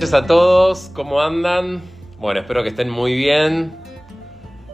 noches a todos, ¿cómo andan? Bueno, espero que estén muy bien.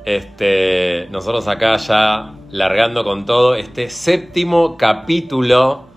Este, nosotros acá ya largando con todo este séptimo capítulo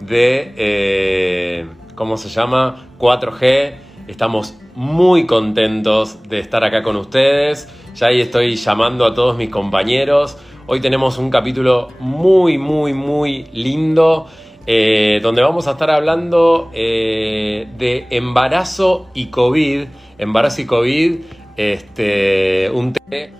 de, eh, ¿cómo se llama? 4G. Estamos muy contentos de estar acá con ustedes. Ya ahí estoy llamando a todos mis compañeros. Hoy tenemos un capítulo muy, muy, muy lindo. Eh, donde vamos a estar hablando eh, de embarazo y COVID. Embarazo y COVID, este, un tema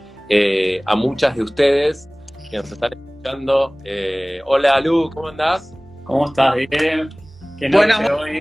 eh, a muchas de ustedes que nos están escuchando. Eh, hola Lu, ¿cómo andás? ¿Cómo estás? Bien. ¿Qué Buenas,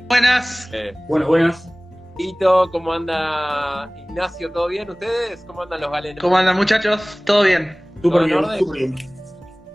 buenas. Eh, Buenas, buenas. Tito, ¿cómo anda Ignacio? ¿Todo bien ustedes? ¿Cómo andan los galenos? ¿Cómo andan muchachos? ¿Todo bien? Súper ¿Todo en bien, súper bien.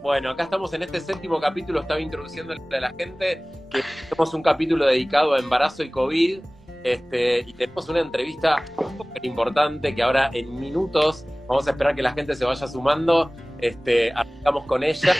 Bueno, acá estamos en este séptimo capítulo, estaba introduciendo a la gente que tenemos un capítulo dedicado a embarazo y COVID. Este, y tenemos una entrevista súper importante que ahora en minutos vamos a esperar que la gente se vaya sumando. Este, arrancamos con ella.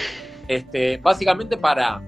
Este, básicamente para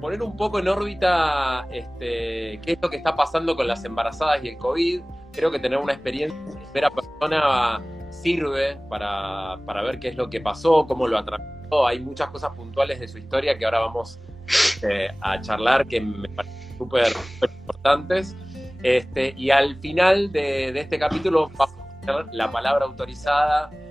poner un poco en órbita este, qué es lo que está pasando con las embarazadas y el COVID. Creo que tener una experiencia de primera persona sirve para, para ver qué es lo que pasó, cómo lo atravesó. Hay muchas cosas puntuales de su historia que ahora vamos este, a charlar que me parecen súper importantes. Este, y al final de, de este capítulo vamos a tener la palabra autorizada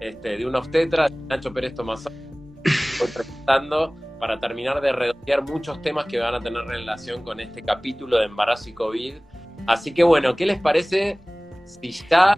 este, de un obstetra, Nacho Pérez Tomás, presentando para terminar de redondear muchos temas que van a tener relación con este capítulo de embarazo y COVID. Así que bueno, ¿qué les parece si ya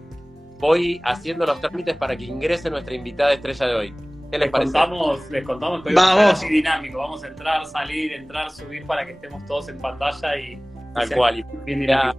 voy haciendo los trámites para que ingrese nuestra invitada estrella de hoy? ¿Qué les Les parece? contamos, les contamos que hoy Vamos. va a ser así dinámico. Vamos a entrar, salir, entrar, subir para que estemos todos en pantalla y, Tal cual. Y bien sea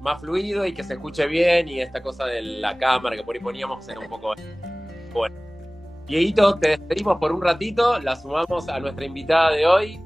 más fluido y que se escuche bien y esta cosa de la cámara que por ahí poníamos era un poco bueno. Dieguito, te despedimos por un ratito, la sumamos a nuestra invitada de hoy.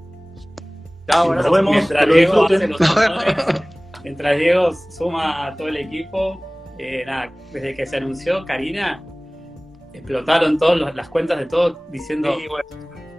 Chao, Nos nos vemos. Mientras Diego hace los honores, mientras Diego suma a todo el equipo, eh, nada, desde que se anunció Karina, explotaron todas las cuentas de todos diciendo Sí, bueno,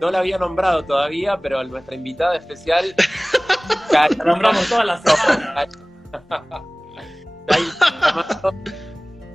no la había nombrado todavía, pero nuestra invitada especial. la nombramos todas las semanas.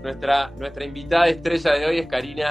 Nuestra, nuestra invitada estrella de hoy es Karina.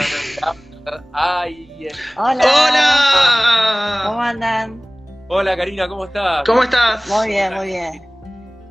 Ay, eh, Hola. ¿Cómo ¡Hola! andan? hola Karina, ¿cómo estás? ¿Cómo estás? Muy bien, muy bien.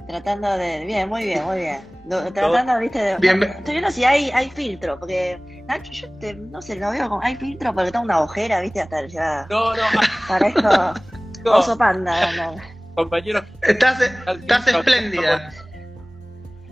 Tratando de. Bien, muy bien, muy bien. Do- Tratando, viste, de. Bien, estoy viendo si hay, hay filtro, porque. Nacho, yo te, no sé, lo veo como. Hay filtro porque tengo una ojera, viste, hasta ya. No, no, Parezco no, oso panda. no. compañeros. Estás, estás espléndida.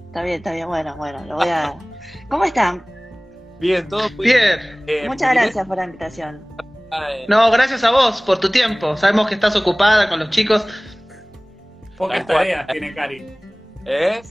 Está bien, está bien, bueno, bueno, lo voy a. ¿Cómo están? Bien, todo muy Bien. Eh, Muchas gracias por la invitación. eh, No, gracias a vos por tu tiempo. Sabemos que estás ocupada con los chicos. Pocas tareas tiene Cari. ¿eh?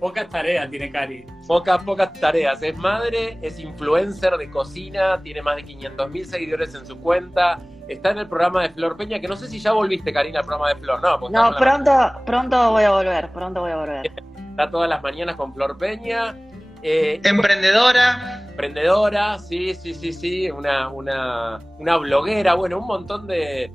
Pocas tareas tiene Cari. Pocas, pocas tareas. Es madre, es influencer de cocina, tiene más de 500 mil seguidores en su cuenta. Está en el programa de Flor Peña, que no sé si ya volviste, Karina, al programa de Flor. No, porque No, la- pronto, pronto voy a volver, pronto voy a volver. está todas las mañanas con Flor Peña. Eh, Emprendedora. emprendedora, sí, sí, sí, sí, una, una, una bloguera, bueno, un montón de,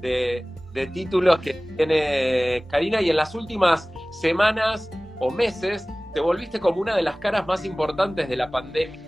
de- de títulos que tiene Karina y en las últimas semanas o meses te volviste como una de las caras más importantes de la pandemia.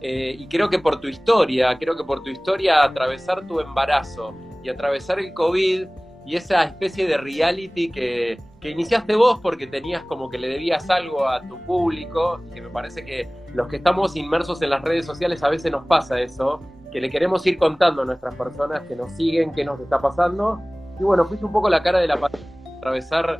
Eh, y creo que por tu historia, creo que por tu historia atravesar tu embarazo y atravesar el COVID y esa especie de reality que, que iniciaste vos porque tenías como que le debías algo a tu público y que me parece que los que estamos inmersos en las redes sociales a veces nos pasa eso, que le queremos ir contando a nuestras personas que nos siguen qué nos está pasando. Y bueno, fuiste un poco la cara de la pandemia, atravesar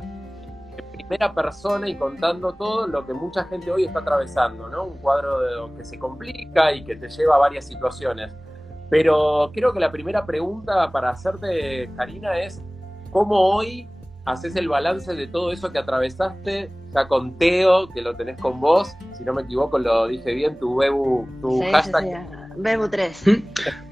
en primera persona y contando todo lo que mucha gente hoy está atravesando, ¿no? Un cuadro de- que se complica y que te lleva a varias situaciones. Pero creo que la primera pregunta para hacerte, Karina, es ¿cómo hoy haces el balance de todo eso que atravesaste, ya con Teo, que lo tenés con vos, si no me equivoco lo dije bien, tu Bebu, tu Sí, sí, hashtag. sí. Bebu 3.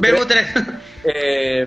Bebu 3. eh,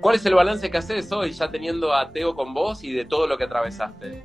¿Cuál es el balance que haces hoy, ya teniendo a Teo con vos y de todo lo que atravesaste?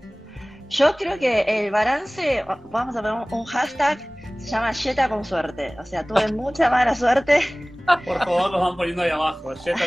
Yo creo que el balance, vamos a poner un- un hashtag, se llama Jetta con suerte. O sea, tuve mucha mala suerte. Por favor, los van poniendo ahí abajo. Jetta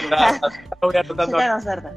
con- con suerte.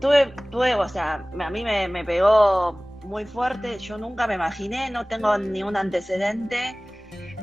tuve, tuve, o sea, a mí me, me pegó muy fuerte, yo nunca me imaginé, no tengo ningún antecedente,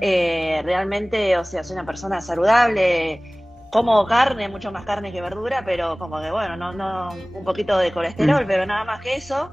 eh, realmente, o sea, soy una persona saludable, como carne, mucho más carne que verdura, pero como que bueno, no, no, un poquito de colesterol, Mm. pero nada más que eso.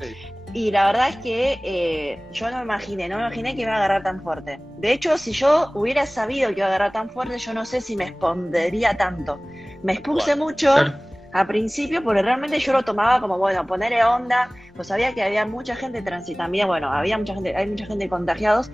Sí. Y la verdad es que eh, yo no me imaginé, no me imaginé que iba a agarrar tan fuerte. De hecho, si yo hubiera sabido que iba a agarrar tan fuerte, yo no sé si me escondería tanto. Me expuse mucho Claro. a principio porque realmente yo lo tomaba como, bueno, ponerle onda, pues sabía que había mucha gente transitando, también, bueno, había mucha gente, hay mucha gente contagiados.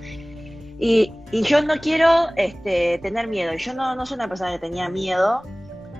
Y, y yo no quiero este, tener miedo, y yo no, no soy una persona que tenía miedo,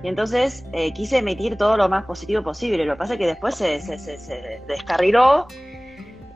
y entonces eh, quise emitir todo lo más positivo posible. Lo que pasa es que después se, se, se- descarriló.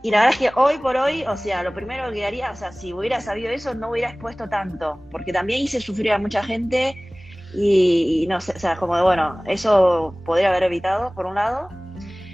Y la verdad es que hoy por hoy, o sea, lo primero que haría, o sea, si hubiera sabido eso, no hubiera expuesto tanto. Porque también hice sufrir a mucha gente y, y no sé, o sea, como de, bueno, eso podría haber evitado, por un lado.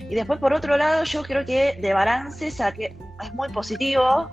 Y después, por otro lado, yo creo que de balance es muy positivo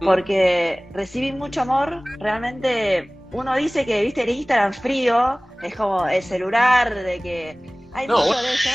Porque recibí mucho amor. Realmente, uno dice que, viste, el Instagram frío, es como el celular, de que hay No, mucho vos- de eso.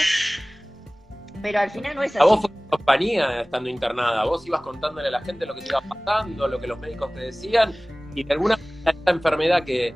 Pero al final no es A así. vos fue compañía estando internada, vos ibas contándole a la gente lo que te iba pasando, lo que los médicos te decían, y de alguna manera esta enfermedad que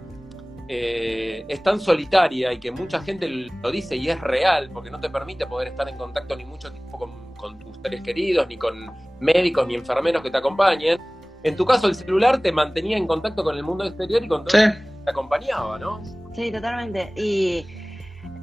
eh, es tan solitaria y que mucha gente lo dice y es real, porque no te permite poder estar en contacto ni mucho tiempo con, con tus seres queridos, ni con médicos, ni enfermeros que te acompañen. En tu caso, el celular te mantenía en contacto con el mundo exterior y con todo Sí. lo que te acompañaba, ¿no? Sí, totalmente. Y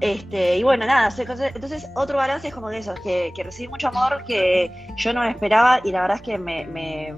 este, y bueno, nada, entonces otro balance es como de eso, que, que recibí mucho amor que yo no esperaba y la verdad es que me, me-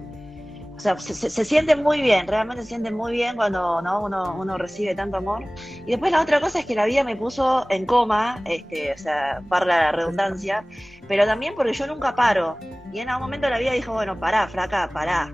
o sea, se, se- se siente muy bien, realmente se siente muy bien cuando ¿no? uno, uno recibe tanto amor. Y después la otra cosa es que la vida me puso en coma, este, o sea, para la redundancia, pero también porque yo nunca paro. Y en algún momento la vida dijo, bueno, pará, flaca, pará.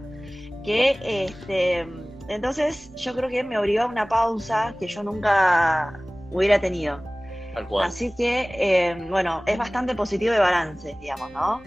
Que este entonces yo creo que me obligó a una pausa que yo nunca hubiera tenido. Tal cual. Así que, eh, bueno, es bastante positivo de balance, digamos, ¿no?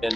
Bien.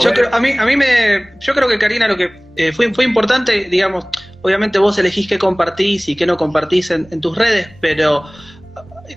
Yo creo, a mí, a mí me, yo creo que Karina lo que eh, fue, fue importante, digamos, obviamente vos elegís qué compartís y qué no compartís en, en tus redes, pero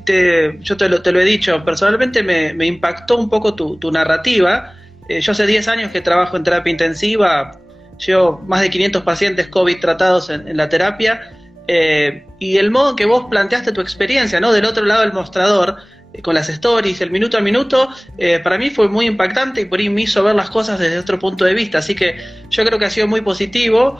te- yo te lo, te lo he dicho, personalmente me, me impactó un poco tu, tu narrativa. Eh, yo hace 10 años que trabajo en terapia intensiva, llevo más de 500 pacientes COVID tratados en, en la terapia, eh, y el modo en que vos planteaste tu experiencia, ¿no? Del otro lado del mostrador, eh, con las stories, el minuto a minuto, eh, para mí fue muy impactante y por ahí me hizo ver las cosas desde otro punto de vista. Así que yo creo que ha sido muy positivo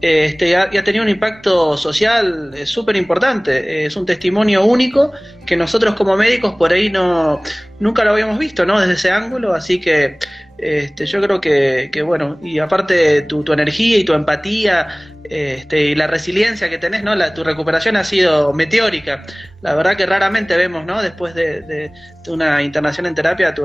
eh, este, y, ha, tenido un impacto social eh, súper importante. Eh, es un testimonio único que nosotros como médicos por ahí no nunca lo habíamos visto, ¿no? Desde ese ángulo. Así que este, yo creo que, que, bueno, y aparte tu, tu energía y tu empatía este, y la resiliencia que tenés, ¿no? La, tu recuperación ha sido meteórica. La verdad que raramente vemos, ¿no? Después de, de, de una internación en terapia, tu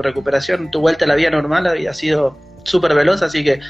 recuperación, tu vuelta a la vida normal y ha sido súper veloz, así que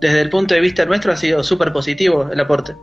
desde el punto de vista nuestro ha sido súper positivo el aporte.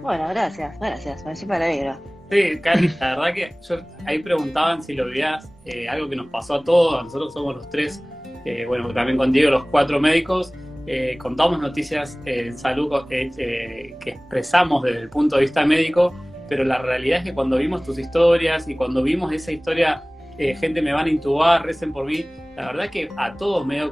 Bueno, gracias, gracias, me súper alegro. Sí, Cari, la verdad que yo, ahí preguntaban si lo veías, eh, algo que nos pasó a todos, a nosotros somos los tres, eh, bueno, también contigo los cuatro médicos, eh, contamos noticias eh, en salud que expresamos desde el punto de vista médico, pero la realidad es que cuando vimos tus historias y cuando vimos esa historia, gente me van a intubar, recen por mí, la verdad es que a todos medio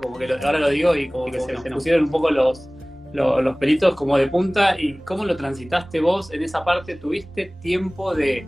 como que lo- ahora lo digo y como que se nos pusieron un poco los, los, los pelitos como de punta. Y cómo lo transitaste vos en esa parte, ¿tuviste tiempo de,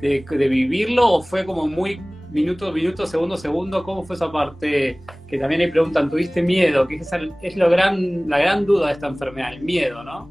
de, de vivirlo o fue como muy minuto, minuto, segundo, segundo? ¿Cómo fue esa parte? Que también ahí preguntan, ¿tuviste miedo? Que es, esa- es lo gran, la gran duda de esta enfermedad, el miedo, ¿no?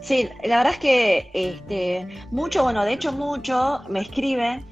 Sí, la verdad es que este, mucho, bueno, de hecho mucho me escriben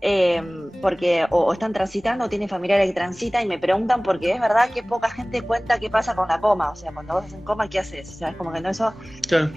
eh, porque o, o están transitando o tienen familiares que transitan y me preguntan porque es verdad que poca gente cuenta qué pasa con la coma, o sea, cuando vos estás en coma, ¿qué haces? O sea, es como que no eso... Claro.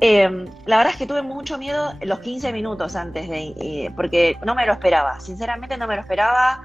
Eh, la verdad es que tuve mucho miedo los 15 minutos antes de, eh, porque no me lo esperaba, sinceramente no me lo esperaba.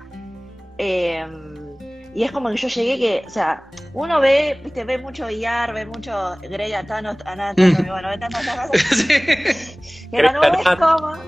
eh, y es como que yo llegué que, o sea, uno ve, viste, ve mucho IAR, ve mucho Grey Thanos, Anatomy, bueno, ve tantas cosas Sí. que cuando ves coma,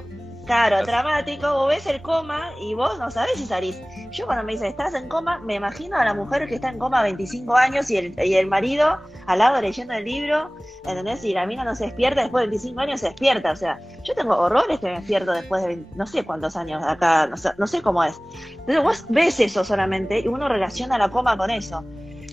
Claro, dramático, vos ves el coma y vos no sabés si salís. Yo cuando me dicen, estás en coma, me imagino a la mujer que está en coma 25 años y el, y el marido al lado leyendo el libro, ¿entendés? Y la mina no se despierta, después de 25 años se despierta. O sea, yo tengo horrores que me despierto después de no sé cuántos años acá, no sé, no sé cómo es. Entonces vos ves eso solamente y uno relaciona la coma con eso.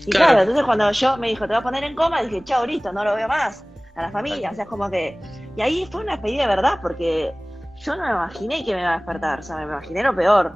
Y claro. Claro. entonces cuando yo me dijo, te voy a poner en coma, dije, chao, listo, no lo veo más. A la familia, o sea, es como que... Y ahí fue una despedida de verdad, porque yo no me imaginé que me iba a despertar, o sea, me imaginé lo peor.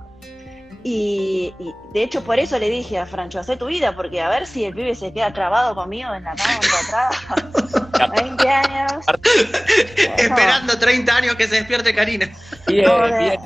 Y, y, de hecho por eso le dije a Francho, hacé tu vida, porque a ver si el pibe se queda trabado conmigo en la cama atrás. 20 años. Esperando 30 años que se despierte Karina. Y, eh,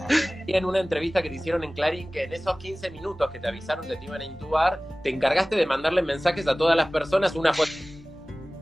vi en una entrevista que te hicieron en Clarín que en esos 15 minutos que te avisaron que te iban a intubar, te encargaste de mandarle mensajes a todas las personas, una foto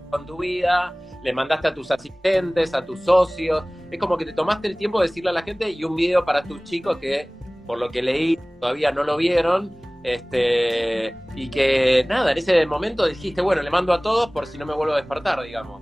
con tu vida, le mandaste a tus asistentes, a tus socios. Es como que te tomaste el tiempo de decirle a la gente y un video para tus chicos que, por lo que leí, todavía no lo vieron. Este, y que nada, en ese momento dijiste, bueno, le mando a todos por si no me vuelvo a despertar, digamos.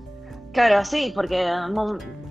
Claro, sí, porque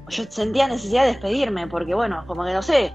yo sentía necesidad de despedirme, porque bueno, como que no sé,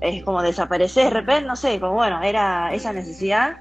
es como desaparecer de repente, no sé, como bueno, era esa necesidad.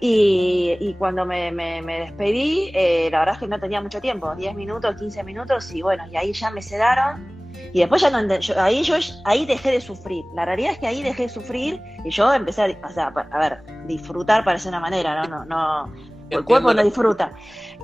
Y, y cuando me, me- me despedí, eh, la verdad es que no tenía mucho tiempo, 10 minutos, 15 minutos, y bueno, y ahí ya me sedaron. Y después ya no yo- ahí yo ahí dejé de sufrir. La realidad es que ahí dejé de sufrir y yo empecé a, o sea, a ver, disfrutar parece una manera, ¿no? No, no, el cuerpo no disfruta.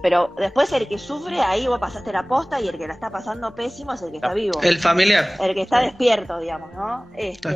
Pero después el que sufre, ahí vos pasaste la posta y el que la está pasando pésimo es el que está vivo. El familiar. El que está despierto, digamos, ¿no? Este.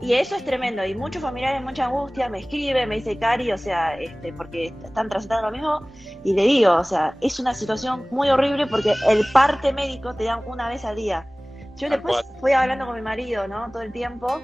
Y eso es tremendo. Y muchos familiares, mucha angustia, me escriben, me dice Cari, o sea, este, porque están transitando lo mismo. Y le digo, o sea, es una situación muy horrible porque el parte médico te dan una vez al día. Yo después fui hablando con mi marido, ¿no? Todo el tiempo,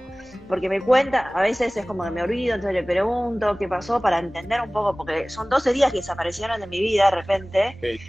porque me cuenta, a veces es como que me olvido, entonces le pregunto qué pasó para entender un poco, porque son 12 días que desaparecieron de mi vida de repente.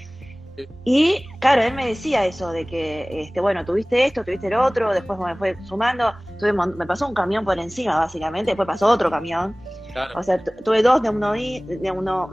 Y claro, él me decía eso, de que, este, bueno, tuviste esto, tuviste el otro, después me fue sumando, tuve me pasó un camión por encima, básicamente, después pasó otro camión. Claro. O sea, tu- tuve dos neumonía,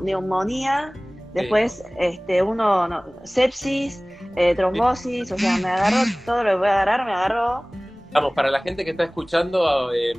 neumonía después este, uno, no, sepsis, eh, trombosis, o sea, me agarró todo lo que voy a agarrar, me agarró. Vamos, para la gente que está escuchando, eh,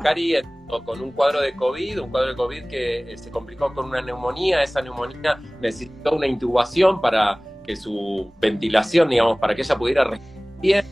Cari entró con un cuadro de COVID, un cuadro de COVID que eh, se complicó con una neumonía. Esa neumonía necesitó una intubación para que su ventilación, digamos, para que ella pudiera respirar.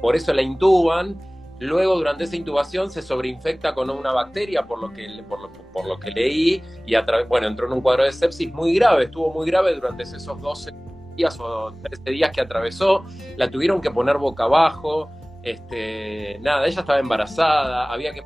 Por eso la intuban. Luego, durante esa intubación, se sobreinfecta con una bacteria, por lo que, por lo, por lo que leí, y a bueno, entró en un cuadro de sepsis muy grave, estuvo muy grave durante esos 12 días o 13 días que atravesó. La tuvieron que poner boca abajo. Este, nada, ella estaba embarazada, había que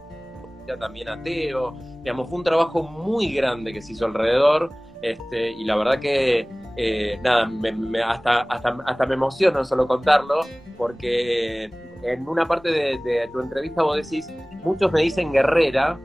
también ateo, digamos, fue un trabajo muy grande que se hizo alrededor, este, y la verdad que eh, nada, me- me- hasta, hasta, hasta me emociono solo contarlo, porque en una parte de, de tu entrevista vos decís, muchos me dicen guerrera,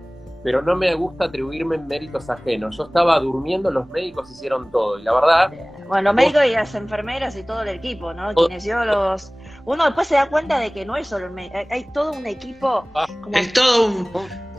pero no me gusta atribuirme méritos ajenos. Yo estaba durmiendo, los médicos hicieron todo, y la verdad, Bueno, los médicos y las enfermeras y todo el equipo, ¿no? Todo. Kinesiólogos. Uno después se da cuenta de que no es solo el médico, hay, hay todo un equipo. Ah, como- Es todo un,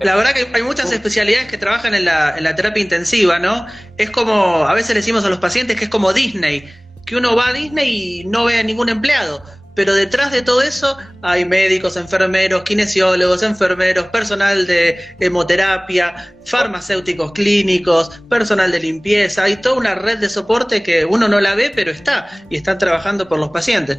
La verdad que hay muchas especialidades que trabajan en la, en la terapia intensiva, ¿no? Es como, a veces le decimos a los pacientes que es como Disney, que uno va a Disney y no ve a ningún empleado, pero detrás de todo eso hay médicos, enfermeros, kinesiólogos, enfermeros, personal de hemoterapia, farmacéuticos clínicos, personal de limpieza, hay toda una red de soporte que uno no la ve, pero está, y están trabajando por los pacientes,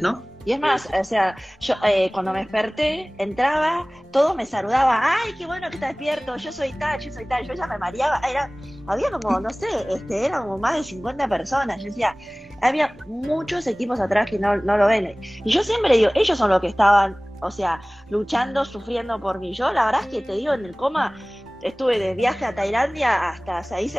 ¿no? Y es más, o sea, yo eh, cuando me desperté, entraba, todos me saludaban, ay, qué bueno que estás despierto, yo soy tal, yo soy tal, yo ya me mareaba, era, había como, no sé, este, eran como más de 50 personas, yo decía, había muchos equipos atrás que no, no lo ven. Y yo siempre digo, ellos son los que estaban, o sea, luchando, sufriendo por mí. Yo la verdad es que te digo, en el coma estuve de viaje a Tailandia hasta, o sea, hice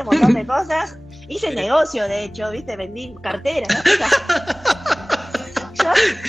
un montón de cosas, hice negocio, de hecho, viste, vendí carteras, ¿no?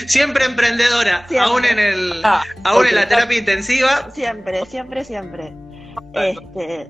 Siempre emprendedora, Siempre. aún en el, Ah, aún en la terapia intensiva, Siempre, siempre, siempre. Este,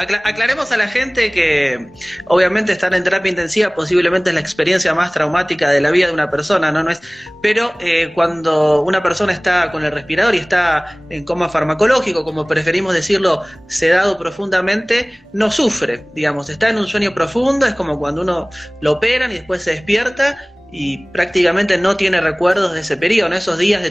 Acla- aclaremos a la gente que obviamente estar en terapia intensiva posiblemente es la experiencia más traumática de la vida de una persona, ¿no? es, pero eh, cuando una persona está con el respirador y está en coma farmacológico, como preferimos decirlo, sedado profundamente, no sufre, digamos, está en un sueño profundo, es como cuando uno lo operan y después se despierta y prácticamente no tiene recuerdos de ese periodo, ¿no? Esos días de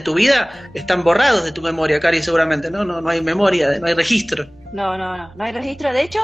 tu vida están borrados de tu memoria, Cari, seguramente, ¿no? No, no hay memoria, no hay registro. No, no, no, no hay registro. De hecho,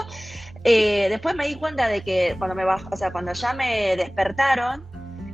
eh, después me di cuenta de que cuando me bajó, o sea, cuando ya me despertaron,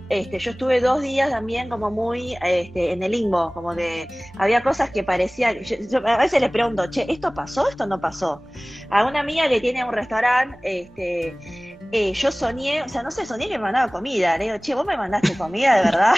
este, yo estuve dos días también como muy este, en el limbo, como que había cosas que parecían, a veces le pregunto, che, ¿esto pasó? ¿Esto no pasó? A una amiga que tiene un restaurante, este, eh, yo soñé, o sea, no sé, soñé que me mandaba comida, le digo, che, vos me mandaste comida de verdad.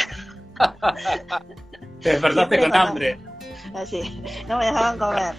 Te despertaste con hambre. Así, no me dejaban comer.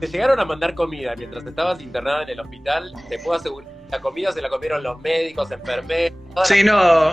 Te llegaron a mandar comida mientras estabas internada en el hospital, te puedo asegurar, la comida se la comieron los médicos, enfermeros. Sí, no.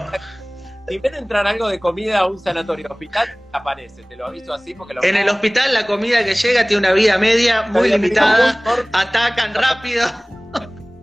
Si ven entrar algo de comida a un sanatorio hospital, aparece, te lo aviso así porque lo En el hospital la comida que llega tiene una vida media muy limitada, atacan rápido.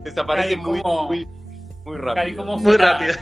Desaparece muy, muy, muy rápido. muy rápido.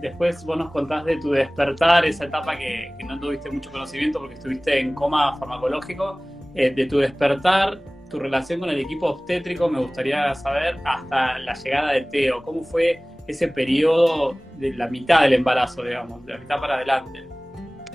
después vos nos contás de tu despertar, esa etapa que, no tuviste mucho conocimiento porque estuviste en coma farmacológico, eh, de tu despertar, tu relación con el equipo obstétrico, me gustaría saber hasta la llegada de Teo, ¿cómo fue ese periodo de la mitad del embarazo, digamos, de la mitad para adelante.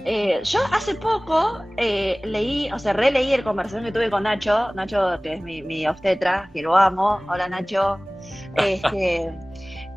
Eh, yo hace poco eh, leí, o sea, releí el conversación que tuve con Nacho, Nacho que es mi, obstetra, que lo amo, hola Nacho, este,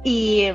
y,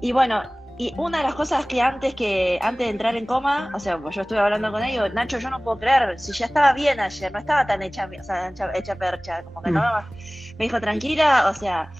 y, bueno, y una de las cosas que antes que antes de entrar en coma, o sea, pues yo estuve hablando con ellos, Nacho, yo no puedo creer, si ya estaba bien ayer, no estaba tan hecha, o sea, hecha, percha, como que no, mm. me dijo tranquila, o sea,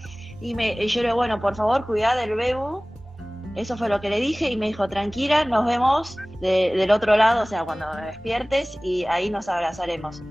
y, me, yo le digo, bueno, por favor, cuidad del bebu. Eso fue lo que le dije y me dijo, tranquila, nos vemos del otro lado, o sea, cuando me despiertes y ahí nos abrazaremos.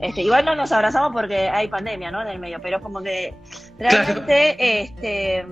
Este, igual no nos abrazamos porque hay pandemia, ¿no? En el medio, pero como que realmente este,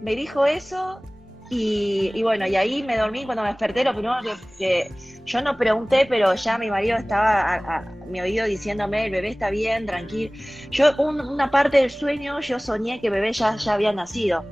me dijo eso y, bueno, y ahí me dormí cuando me desperté, lo primero que, yo no pregunté, pero ya mi marido estaba a, mi oído diciéndome, el bebé está bien, tranquilo. Yo una parte del sueño, yo soñé que el bebé ya, ya había nacido.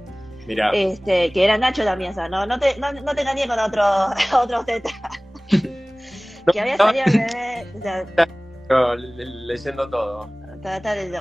Mira. Este, que era Nacho también, o sea, no, no, te, no, te engañé con otro, otro teta. que había salido el bebé. leyendo todo.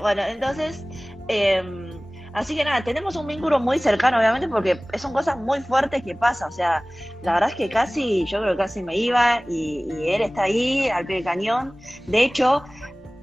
Bueno, entonces... Eh, Así que nada, tenemos un vínculo muy cercano, obviamente, porque son cosas muy fuertes que pasan. O sea, la verdad es que casi, yo creo que casi me iba y, él está ahí al pie del cañón. De hecho,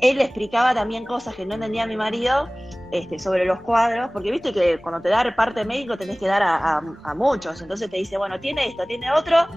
él explicaba también cosas que no entendía mi marido este, sobre los cuadros, porque viste que cuando te da parte médico tenés que dar a, muchos. Entonces te dice, bueno, tiene esto, tiene otro,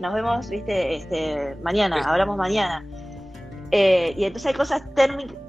nos vemos, viste, este, mañana, hablamos mañana. Eh, y entonces hay cosas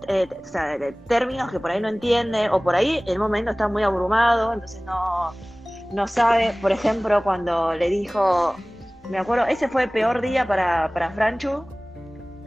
eh, términos que por ahí no entiende, o por ahí en el momento está muy abrumado, entonces no, no sabe. Por ejemplo, cuando le dijo, me acuerdo, ese fue el peor día para, para Franchu,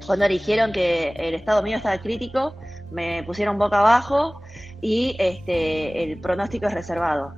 cuando dijeron que el estado mío estaba crítico, me pusieron boca abajo y este, el pronóstico es reservado.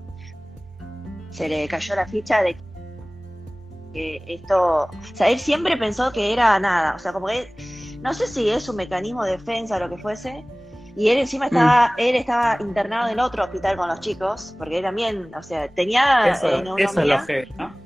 Se le cayó la ficha de que esto, o sea, él siempre pensó que era nada, o sea, como que no sé si es un mecanismo de defensa o lo que fuese, y él encima estaba, mm. él estaba internado en otro hospital con los chicos, porque él también, o sea, tenía eso, eh, eso es lo que, ¿no?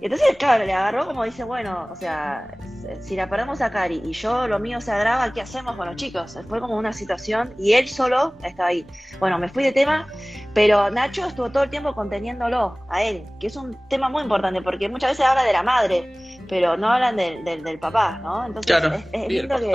Y entonces, claro, le agarró como dice, bueno, o sea, si la perdemos a Cari y yo lo mío se agrava, ¿qué hacemos con los chicos? Fue como una situación y él solo estaba ahí. Bueno, me fui de tema, pero Nacho estuvo todo el tiempo conteniéndolo a él, que es un tema muy importante porque muchas veces habla de la madre, pero no hablan del, del, papá, ¿no? Entonces es, lindo que...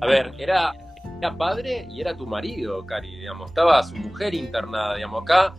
A ver, era, era padre y era tu marido, Cari, digamos, estaba su mujer internada, digamos, acá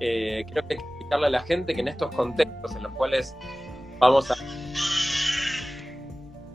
eh, creo que a la gente que en estos contextos en los cuales vamos a...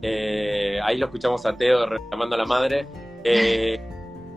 Eh, ahí lo escuchamos a Teo reclamando a la madre. Eh,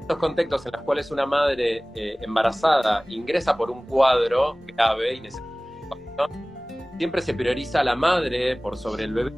estos contextos en los cuales una madre eh, embarazada ingresa por un cuadro grave y necesita siempre se prioriza a la madre por sobre el bebé.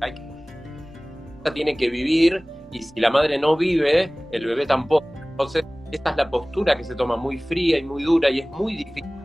Hay que, tiene que vivir y si la madre no vive, el bebé tampoco. Entonces, esta es la postura que se toma muy fría y muy dura y es muy difícil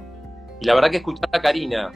y la verdad que escuchar a Karina,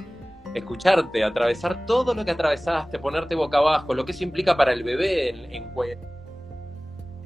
escucharte, atravesar todo lo que atravesaste, ponerte boca abajo, lo que eso implica para el bebé en, en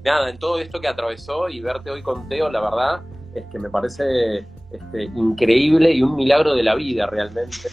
nada, en todo esto que atravesó y verte hoy con Teo, la verdad es que me parece este, increíble y un milagro de la vida realmente.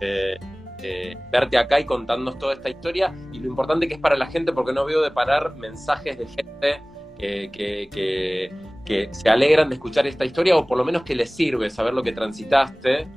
Eh, eh, verte acá y contándonos toda esta historia y lo importante que es para la gente porque no veo de parar mensajes de gente que, que se alegran de escuchar esta historia o por lo menos que les sirve saber lo que transitaste.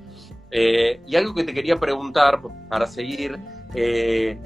Eh, y algo que te quería preguntar para seguir, eh,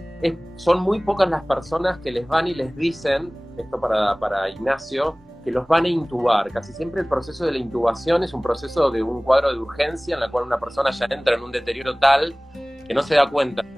son muy pocas las personas que les van y les dicen, esto para, para Ignacio, que los van a intubar. Casi siempre el proceso de la intubación es un proceso de un cuadro de urgencia en la cual una persona ya entra en un deterioro tal que no se da cuenta de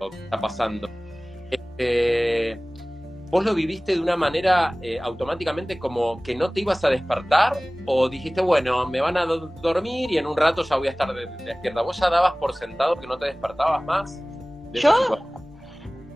lo que está pasando. Este, ¿Vos lo viviste de una manera eh, automáticamente como que no te ibas a despertar? ¿O dijiste, bueno, me van a do- dormir y en un rato ya voy a estar de- despierta? ¿Vos ya dabas por sentado que no te despertabas más? de Yo,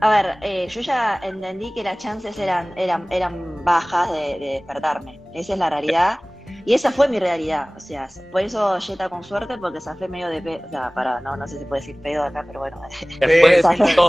a ver, eh, yo ya entendí que las chances eran, eran, eran bajas de, de despertarme. Esa es la realidad. Y esa fue mi realidad. O sea, por eso Jetta con suerte, porque zafé medio de pedo. O sea, para, no, no sé si puede decir pedo acá, pero bueno. Después Sí, de sí, todo- lo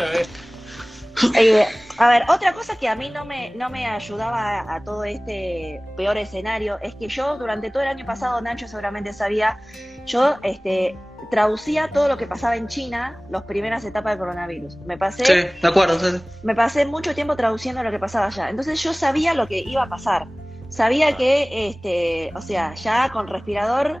Eh, a ver, otra cosa que a mí no me, no me ayudaba a, a todo este peor escenario es que yo durante todo el año pasado, Nacho seguramente sabía, yo este, traducía todo lo que pasaba en China, las primeras etapas del coronavirus. Me pasé, Sí, de acuerdo. sí, me pasé mucho tiempo traduciendo lo que pasaba allá. Entonces yo sabía lo que iba a pasar. Sabía que, este, o sea, ya con respirador,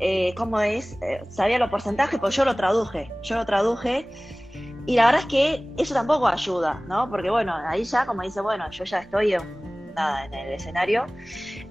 eh, ¿cómo es? Eh, sabía los porcentajes, pues yo lo traduje. Yo lo traduje. Y la verdad es que eso tampoco ayuda, ¿no? Porque bueno, ahí ya, como dice, bueno, yo ya estoy en, nada, en el escenario.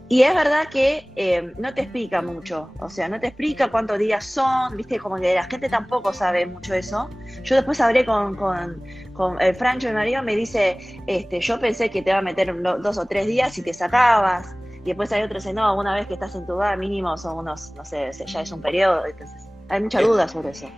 Y es verdad que eh, no te explica mucho, o sea, no te explica cuántos días son, viste, como que la gente tampoco sabe mucho eso. Yo después hablé con, con, con el Francho, mi marido, me dice, este, yo pensé que te iba a meter dos o tres días y te sacabas. Y después hay otros no, una vez que estás en tu bar mínimo son unos, no sé, ya es un periodo. Entonces, hay mucha duda sobre eso.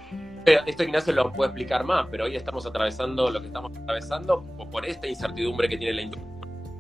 Esto Ignacio lo puede explicar más, pero hoy estamos atravesando lo que estamos atravesando por- por esta incertidumbre que tiene la industria.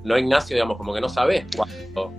No, Ignacio, digamos, como que no sabes cuándo.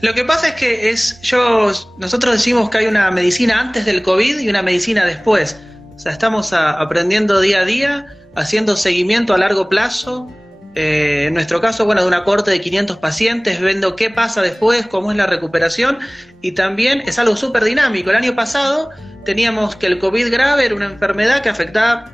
Lo que pasa es que es, yo, nosotros decimos que hay una medicina antes del COVID y una medicina después. O sea, estamos a- aprendiendo día a día, haciendo seguimiento a largo plazo. Eh, en nuestro caso, bueno, de una corte de 500 pacientes, viendo qué pasa después, cómo es la recuperación. Y también es algo súper dinámico. El año pasado teníamos que el COVID grave era una enfermedad que afectaba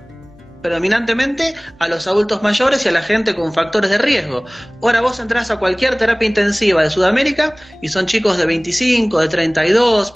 predominantemente a los adultos mayores y a la gente con factores de riesgo. Ahora vos entras a cualquier terapia intensiva de Sudamérica y son chicos de 25, de 32,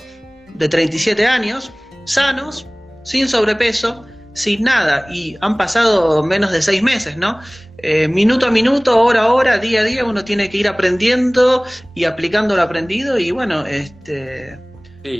de 37 años, sanos, sin sobrepeso, sin nada, y han pasado menos de seis meses, ¿no? Eh, minuto a minuto, hora a hora, día a día, uno tiene que ir aprendiendo y aplicando lo aprendido y bueno, este,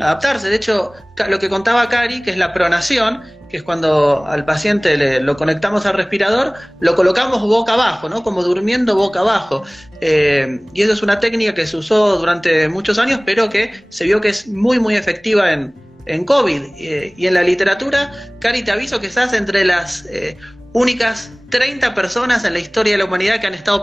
Adaptarse. De hecho, lo que contaba Cari, que es la pronación, que es cuando al paciente le, lo conectamos al respirador, lo colocamos boca abajo, ¿no? Como durmiendo boca abajo. Eh, y eso es una técnica que se usó durante muchos años, pero que se vio que es muy, muy efectiva en, en COVID. Eh, y en la literatura, Cari, te aviso que estás entre las eh, únicas 30 personas en la historia de la humanidad que han estado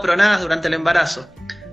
pronadas durante el embarazo.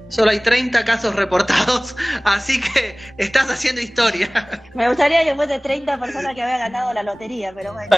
Solo hay 30 casos reportados, así que estás haciendo historia. Me gustaría que fuese 30 personas que habían ganado la lotería, pero bueno.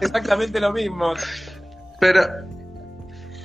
Exactamente lo mismo. Pero,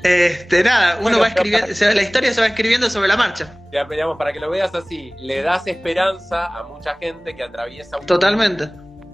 este, nada, uno Bueno, va escribiendo, la historia se va escribiendo sobre la marcha. Ya, digamos, para que lo veas así, le das esperanza a mucha gente que atraviesa un- Totalmente.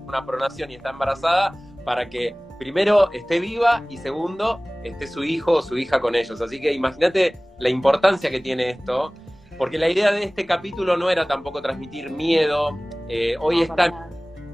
una pronación y está embarazada para que primero esté viva y segundo esté su hijo o su hija con ellos. Así que imagínate la importancia que tiene esto, porque la idea de este capítulo no era tampoco transmitir miedo. Eh, hoy está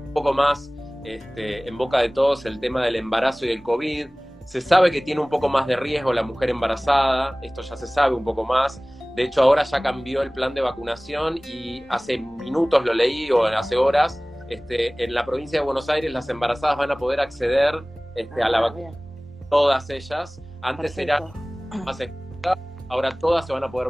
un poco más este, en boca de todos el tema del embarazo y del COVID. Se sabe que tiene un poco más de riesgo la mujer embarazada, esto ya se sabe un poco más. De hecho, ahora ya cambió el plan de vacunación y hace minutos lo leí o hace horas. Este, en la provincia de Buenos Aires las embarazadas van a poder acceder este, a la Ah, vacuna, bien, todas ellas. Antes era perfecto. más exclusiva, ahora todas se van a poder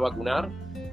vacunar.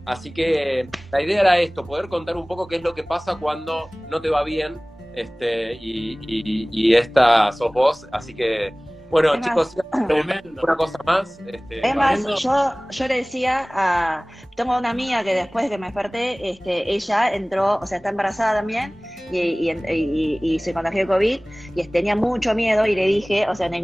Así que la idea era esto, poder contar un poco qué es lo que pasa cuando no te va bien este, y, y- y esta sos vos. Así que, bueno, Es más, chicos, Tremendo. una cosa más. Este, Es más, yo, yo le decía a. Tengo una amiga que después de que me desperté, este, ella entró, o sea, está embarazada también y, y, y- y se contagió de COVID y tenía mucho miedo. Y le dije, o sea, en el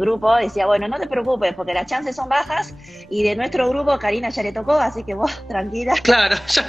grupo, decía, bueno, no te preocupes porque las chances son bajas y de nuestro grupo Karina ya le tocó, así que vos tranquila, Claro, ya,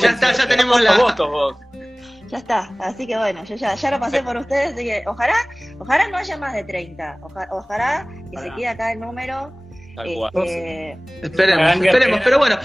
ya está, ya tenemos la. votos, vos. Ya está. Así que bueno, yo ya, ya lo pasé por ustedes, así que ojalá, ojalá no haya más de 30. Oja- ojalá que se quede acá el número. Tal cual. este, Esperemos, esperemos. Pero bueno,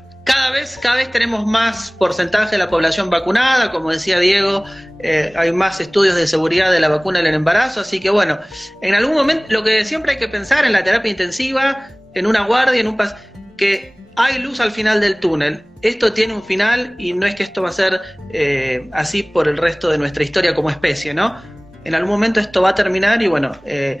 cada vez, cada vez tenemos más porcentaje de la población vacunada, como decía Diego, eh, hay más estudios de seguridad de la vacuna en el embarazo, así que bueno, en algún momento lo que siempre hay que pensar en la terapia intensiva, en una guardia, en un pas que hay luz al final del túnel. Esto tiene un final y no es que esto va a ser eh, así por el resto de nuestra historia como especie, ¿no? En algún momento esto va a terminar y bueno, eh,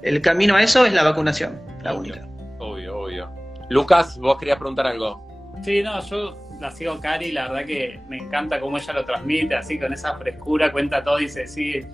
el camino a eso es la vacunación, la única. Obvio, obvio. Lucas, vos querías preguntar algo. Sí, no, yo la sigo Cari, la verdad que me encanta cómo ella lo transmite, así con esa frescura, cuenta todo, dice, sí,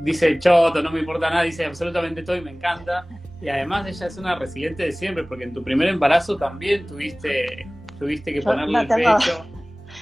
dice choto, no me importa nada, dice absolutamente todo y me encanta. Y además ella es una residente de siempre, porque en tu primer embarazo también tuviste, tuviste que ponerle el pecho.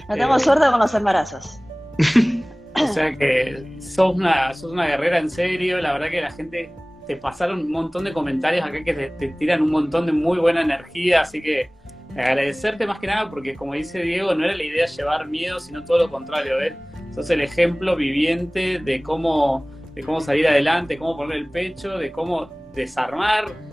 No tengo eh, suerte con los embarazos. O sea que sos una, sos una guerrera en serio, la verdad que la gente te pasaron un montón de comentarios acá que te tiran un montón de muy buena energía, así que agradecerte más que nada porque como dice Diego, no era la idea llevar miedo, sino todo lo contrario, ¿ves? Sos el ejemplo viviente de cómo, de cómo salir adelante, cómo poner el pecho, de cómo desarmar,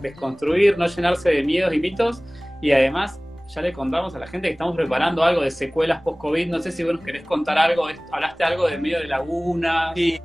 desconstruir, no llenarse de miedos y mitos y además ya le contamos a la gente que estamos preparando algo de secuelas post-COVID. No sé si vos nos querés contar algo. Hablaste algo de medio de laguna. Sí.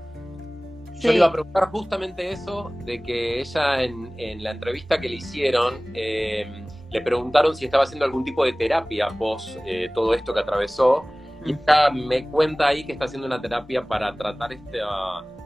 Yo le iba a preguntar justamente eso, de que ella en, en la entrevista que le hicieron, eh, le preguntaron si estaba haciendo algún tipo de terapia post eh, todo esto que atravesó. Y ella me cuenta ahí que está haciendo una terapia para tratar este,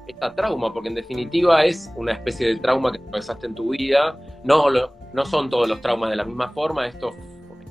esta trauma, porque en definitiva es una especie de trauma que atravesaste en tu vida. No, no son todos los traumas de la misma forma, esto,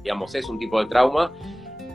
digamos, es un tipo de trauma.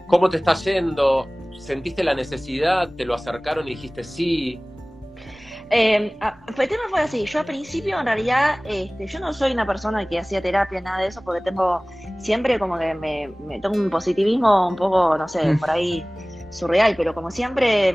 ¿Cómo te está yendo? ¿Sentiste la necesidad? ¿Te lo acercaron y dijiste sí? Eh, el tema fue así, yo al principio en realidad, este, yo no soy una persona que hacía terapia, nada de eso, porque tengo siempre como que me, tengo un positivismo un poco, no sé, mm. por ahí surreal, pero como siempre,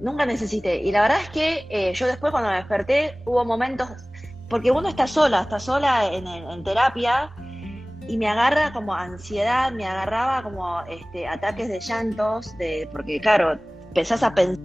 nunca necesité. Y la verdad es que eh, yo después cuando me desperté hubo momentos, porque uno está sola, está sola en, terapia y me agarra como ansiedad, me agarraba como este, ataques de llantos, de, porque claro, empezás a pensar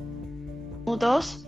minutos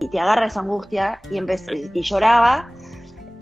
y te agarra esa angustia y, empecé, y lloraba.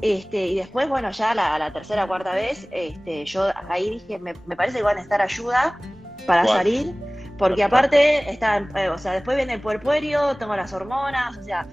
Este, y después, bueno, ya la, la tercera o cuarta vez, este, yo ahí dije, me, parece que va a necesitar ayuda para salir, porque aparte está, eh, o sea, después viene el puerpuerio, tengo las hormonas, o sea,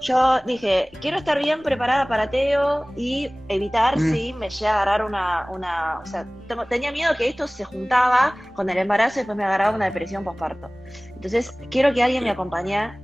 yo dije, quiero estar bien preparada para Teo y evitar mm. si me llega a agarrar una, una o sea, tenía miedo que esto se juntaba con el embarazo y después me agarraba una depresión postparto. Entonces, quiero que alguien me acompañe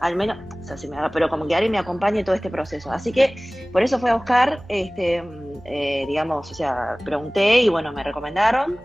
al menos, o sea, si me pero como que alguien me acompañe todo este proceso. Así que por eso fui a buscar, este, eh, digamos, o sea, pregunté y bueno, me recomendaron.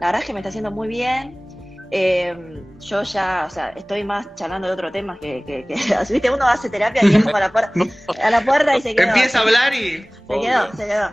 La verdad es que me está haciendo muy bien. Eh, yo ya, o sea, estoy más charlando de otro tema que, que, que viste, uno hace terapia y a la, puerta, a la puerta y se quedó. Empieza a hablar y... Se quedó, se quedó.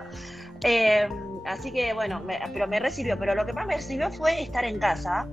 Eh, así que bueno, pero me recibió, pero lo que más me recibió fue estar en casa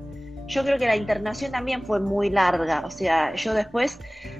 yo creo que la internación también fue muy larga. O sea, yo después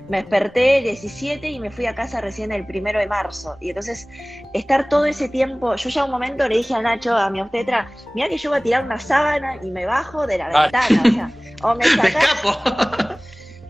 me desperté el 17 y me fui a casa recién el primero de marzo. Y entonces, estar todo ese tiempo, yo ya un momento le dije a Nacho, a mi obstetra, mira que yo voy a tirar una sábana y me bajo de la ventana. O, sea, o me, me escapo.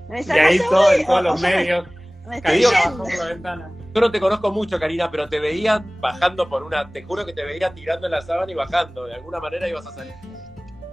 me y ahí todo, todos los medios. Me la ventana. Yo no te conozco mucho, Karina, pero te veía bajando por una. Te juro que te veía tirando en la sábana y bajando. De alguna manera ibas a salir.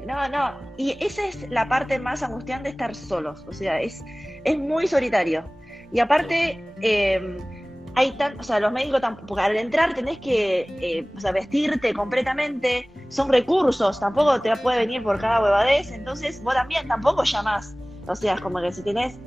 No, no. Y esa es la parte más angustiante de estar solos. O sea, es, es muy solitario. Y aparte, em, hay tan, o sea, los médicos tampoco, al entrar tenés que eh, o sea, vestirte completamente, son recursos, tampoco te puede venir por cada huevadez, entonces vos también tampoco llamás. O sea, es como que si tenés,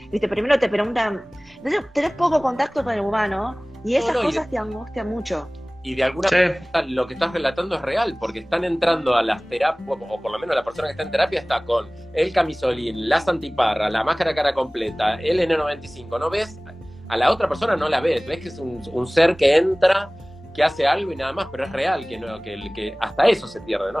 viste, primero te preguntan, entonces tenés poco contacto con el humano y esas cosas te angustian mucho y de alguna manera lo que estás relatando es real, porque están entrando a las terapias, o por lo menos la persona que está en terapia está con el camisolín, la santiparra, la máscara cara completa, el N95, ¿no ves? A la otra persona no la ves, ves que es un, un ser que entra que hace algo y nada más, pero es real que, no, que, que hasta eso se pierde, ¿no?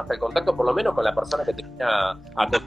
Hasta el contacto por lo menos con la persona que tenía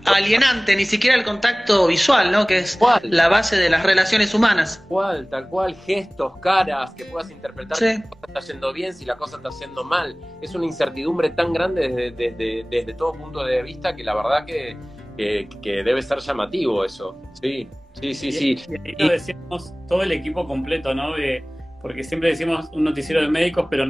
alienante, ni siquiera el contacto visual, ¿no? Que es la base de las relaciones humanas. Tal cual, tal cual, gestos, caras, que puedas interpretar si la cosa está yendo bien, si la cosa está yendo mal. Es una incertidumbre tan grande desde, desde, todo punto de vista que la verdad que, que, debe ser llamativo eso. Sí, sí, sí, sí. Y, lo decíamos todo el equipo completo, ¿no? De, porque siempre decimos un noticiero de médicos, pero en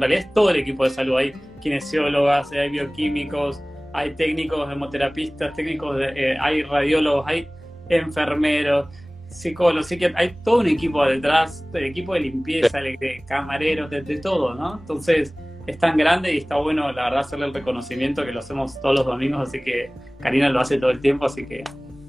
realidad es todo el equipo de salud. Hay kinesiólogas, hay bioquímicos, hay técnicos hemoterapistas, técnicos de, eh, hay radiólogos, hay enfermeros, psicólogos, hay todo un equipo detrás, el equipo de limpieza, de camareros, de, todo, ¿no? Entonces es tan grande y está bueno, la verdad, hacerle el reconocimiento que lo hacemos todos los domingos, así que Karina lo hace todo el tiempo, así que...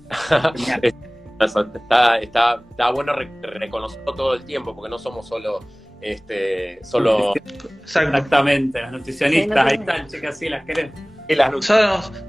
está, está, está bueno reconocerlo todo el tiempo, porque no somos solo este, solo exactamente las nutricionistas ahí están chicas sí las queremos y las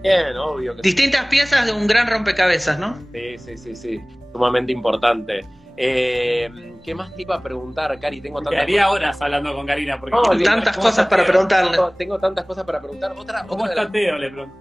Bien, obvio distintas piezas de un gran rompecabezas no sí sí sí sí sumamente importante eh, ¿Qué más te iba a preguntar, Cari? Tengo tantas Quedaría horas hablando con Karina. Porque no, tantas cosas para preguntarle. Tengo, tantas cosas para preguntar. Otra, ¿Cómo está Teo? Le pregunto.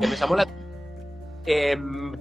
Que me llamó la eh,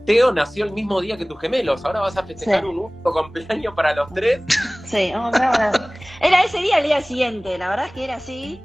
Teo nació el mismo día que tus gemelos. Ahora vas a festejar un único cumpleaños para los tres. Sí, era ese día el día siguiente. La verdad es que era así.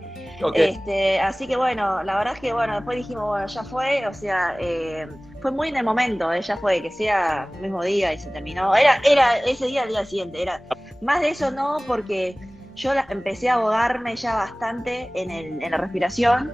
Este, así que bueno, la verdad es que bueno, después dijimos, bueno, ya fue, o sea, eh, fue muy en el momento, eh, ya fue, que sea el mismo día y se terminó. Era, era ese día el día siguiente, era más de eso no, porque yo empecé a ahogarme ya bastante en, el, en la respiración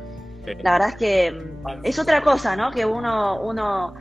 la verdad es que mm, es otra cosa, ¿no? Que uno, uno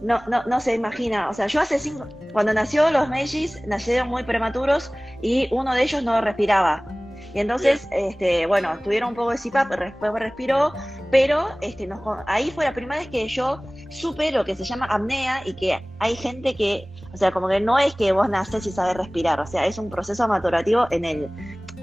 no, no, no se imagina. O sea, yo hace cinco, cuando nació los mellizos, nacieron muy prematuros y uno de ellos no respiraba. Y entonces, este, bueno, tuvieron un poco de CPAP, después respiró, pero este, ahí fue la primera vez que yo supe lo que se llama apnea y que hay gente que, o sea, como que no es que vos naces y sabes respirar, o sea, es un proceso maturativo en el,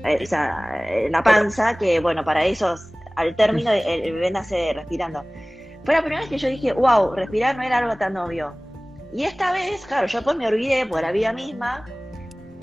eh, o sea, en la panza que, bueno, para esos al término el, bebé nace respirando. Fue la primera vez que yo dije, wow, respirar no era algo tan obvio. Y esta vez, claro, yo pues me olvidé por la vida misma.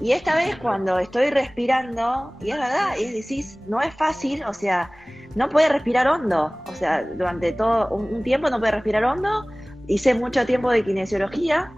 Y esta vez cuando estoy respirando, y es verdad, y decís, no es fácil, o sea, no puede respirar hondo. O sea, durante todo un, tiempo no puede respirar hondo. Hice mucho tiempo de kinesiología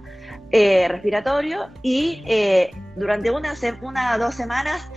eh, respiratorio y eh, durante una, una dos semanas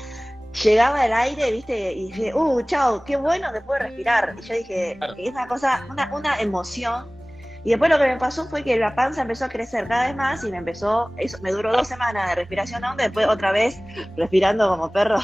llegaba el aire, viste, y dije, uh, chao, qué bueno que puedo respirar. Y yo dije, es una cosa, una, una emoción. Y después lo que me pasó fue que la panza empezó a crecer cada vez más y me empezó, eso me duró dos semanas de respiración honda, después otra vez respirando como perro.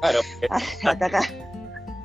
Claro. Hasta acá.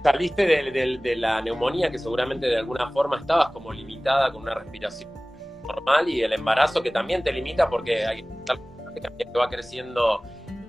Saliste de, de, la neumonía que seguramente de alguna forma estabas como limitada con una respiración normal y el embarazo que también te limita porque hay que va creciendo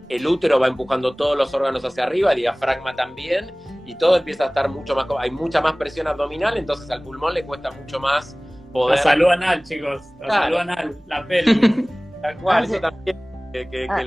el útero va empujando todos los órganos hacia arriba, el diafragma también, y todo empieza a estar mucho más, hay mucha más presión abdominal, entonces al pulmón le cuesta mucho más poder... La salud anal, chicos, la salud anal, la peli. Tal cual, eso también, que, ah.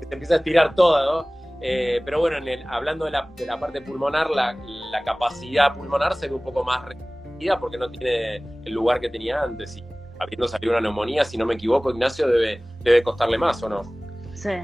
se empieza a estirar toda, ¿no? Eh, pero bueno, hablando de la, parte pulmonar, la, capacidad pulmonar se ve un poco más restringida porque no tiene el lugar que tenía antes. Y habiendo salido una neumonía, si no me equivoco, Ignacio, debe, debe costarle más, ¿o no?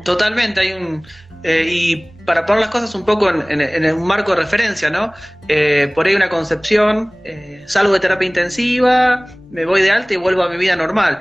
Totalmente, hay un... Eh, y para poner las cosas un poco en, un marco de referencia, ¿no? Eh, por ahí una concepción, eh, salgo de terapia intensiva, me voy de alta y vuelvo a mi vida normal.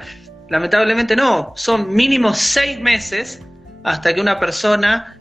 Lamentablemente no, son mínimo seis meses hasta que una persona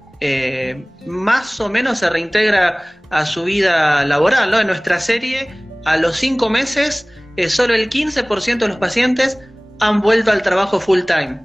más o menos se reintegra a su vida laboral, ¿no? En nuestra serie, a los cinco meses, solo el 15% de los pacientes han vuelto al trabajo full time.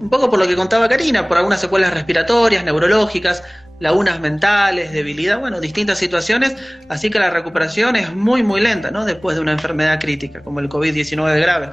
Un poco por lo que contaba Karina, por algunas secuelas respiratorias, neurológicas, lagunas mentales, debilidad, bueno, distintas situaciones, así que la recuperación es muy, muy lenta, ¿no? Después de una enfermedad crítica, como el COVID-19 grave.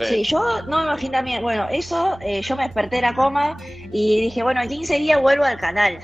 Sí, yo no me imagino, bueno, eso, eh, yo me desperté de la coma y dije, bueno, en 15 días vuelvo al canal.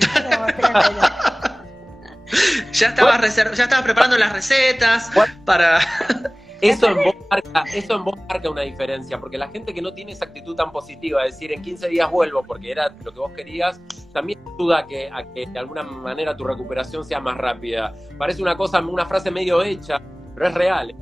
ya estaba ya estaba preparando las recetas para eso en, vos marca, eso en vos marca una diferencia, porque la gente que no tiene esa actitud tan positiva, de decir en 15 días vuelvo porque era lo que vos querías, también ayuda a que, a que de alguna manera tu recuperación sea más rápida. Parece una cosa, una frase medio hecha, pero es real.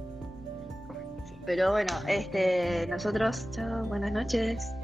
Pero bueno, este, nosotros, chao, buenas noches.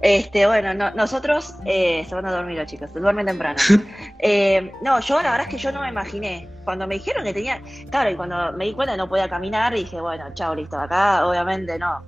Este, bueno, nosotros eh, se van a dormir los chicos, duermen temprano. Eh, no, yo la verdad es que yo no me imaginé. Cuando me dijeron que tenía, claro, y cuando me di cuenta que no podía caminar, dije, bueno, chao, listo, acá obviamente no.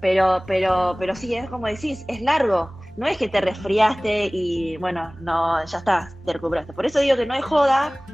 Pero, pero, pero sí, es como decís, es largo. No es que te resfriaste y bueno, no, ya está, te recuperaste. Por eso digo que no es joda,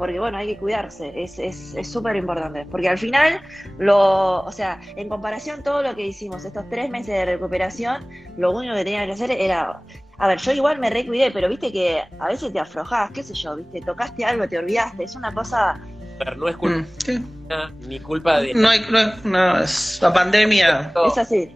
porque bueno, hay que cuidarse, es súper importante, porque al final, lo, o sea, en comparación todo lo que hicimos estos tres meses de recuperación, lo único que tenía que hacer era, a ver, yo igual me recuidé, pero viste que a veces te aflojás, qué sé yo, viste, tocaste algo, te olvidaste, es una cosa... Pero no es culpa mm, ni culpa de... No, hay, no, es la pandemia. Es así.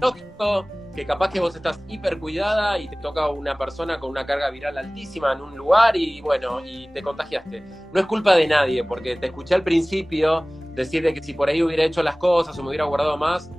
Lógico, que capaz que vos estás hiper cuidada y te toca una persona con una carga viral altísima en un lugar y bueno, y te contagiaste. No es culpa de nadie, porque te escuché al principio decirte que si por ahí hubiera hecho las cosas o me hubiera guardado más,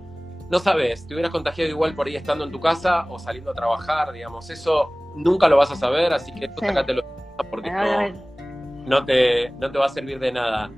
no sabes, te hubieras contagiado igual por ahí estando en tu casa o saliendo a trabajar, digamos, eso nunca lo vas a saber, así que tú sí. lo porque no, te, no te va a servir de nada.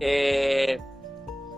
Eh,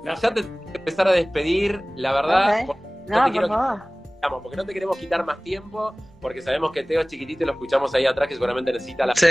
ya te empezar a despedir, la verdad. No, por favor porque no te queremos quitar más tiempo, porque sabemos que Teo es chiquitito y lo escuchamos ahí atrás que seguramente necesita la sí.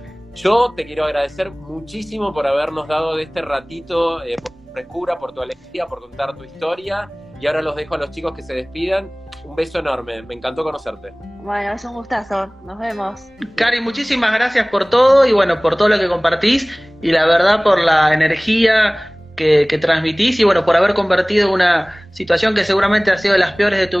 Yo te quiero agradecer muchísimo por habernos dado de este ratito, eh, por tu frescura, por tu alegría, por contar tu historia. Y ahora los dejo a los chicos que se despidan. Un beso enorme, me encantó conocerte. Bueno, es un gustazo, nos vemos. Cari, muchísimas gracias por todo y bueno, por todo lo que compartís y la verdad por la energía, que, transmitís y bueno, por haber convertido una situación que seguramente ha sido de las peores de tu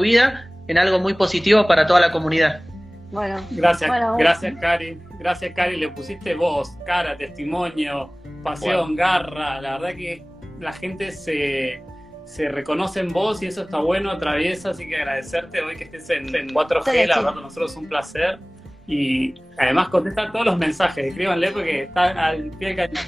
vida en algo muy positivo para toda la comunidad. Bueno, gracias, gracias Cari, gracias Cari, le pusiste voz, cara, testimonio, pasión, garra, la verdad que la gente se, se reconoce en vos y eso está bueno, atraviesa, así que agradecerte hoy que estés en, 4G, la verdad para nosotros es un placer. Y además contesta todos los mensajes, escríbanle porque está al pie del cañón.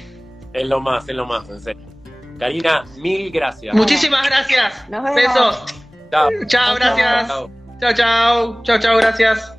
Es lo más, es lo más, en serio. Karina, mil gracias. Muchísimas gracias. Besos. Chao. Chao, gracias. Chao, chao. Chao, chao, gracias.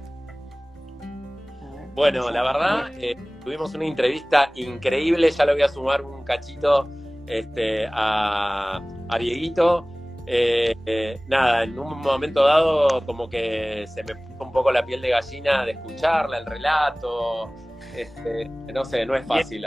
Bueno, la verdad, eh, tuvimos una entrevista increíble. Ya le voy a sumar un cachito este, a, a Dieguito. Eh, eh, nada, en un momento dado como que se me puso un poco la piel de gallina de escucharla, el relato, este, no sé, no es fácil.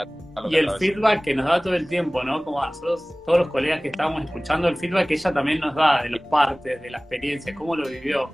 Y, el feedback que nos da todo el tiempo, ¿no? Como a nosotros, todos los colegas que estábamos escuchando, el feedback que ella también nos da de los partes, de la experiencia, cómo lo vivió.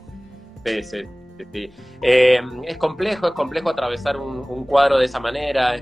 Sí, sí. sí, eh, es complejo, es complejo atravesar un, cuadro de esa manera.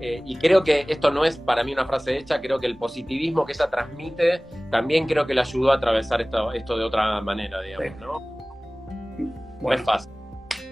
Eh, y creo que esto no es para mí una frase hecha, creo que el positivismo que ella transmite también creo que le ayudó a atravesar esto, esto de otra manera, digamos, ¿no? No es fácil.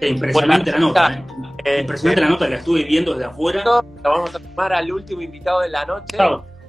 Impresionante la nota, ¿eh? ¿eh? Impresionante la nota que la estuve viendo desde afuera. La vamos a tomar al último invitado de la noche.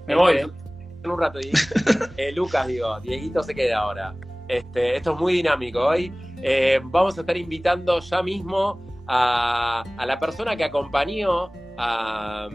me voy. Eh, en un rato, eh, Lucas, digo, Dieguito se queda ahora. Este, esto es muy dinámico hoy. vamos a estar invitando ya mismo a, la persona que acompañó a,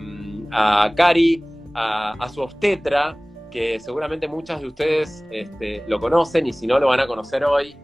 a Cari, a, su obstetra, que seguramente muchas de ustedes este, lo conocen y si no lo van a conocer hoy.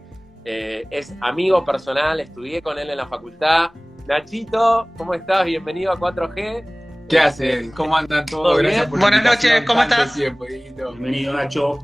Eh, es amigo personal, estudié con él en la facultad. Nachito, ¿cómo estás? Bienvenido a 4G. ¿Qué hacen? ¿Cómo andan todos? Gracias por Buenas noches, ¿cómo estás? Bienvenido, Nacho.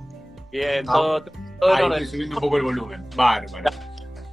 Bien, todo, todo Ahí estoy subiendo un poco el volumen. Bárbaro.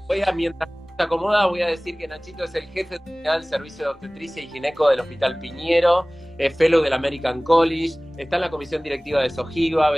Voy a, mientras acomoda, voy a decir que Nachito es el jefe del servicio de obstetricia y gineco del Hospital Piñero, es fellow del American College, está en la comisión directiva de Sojiva,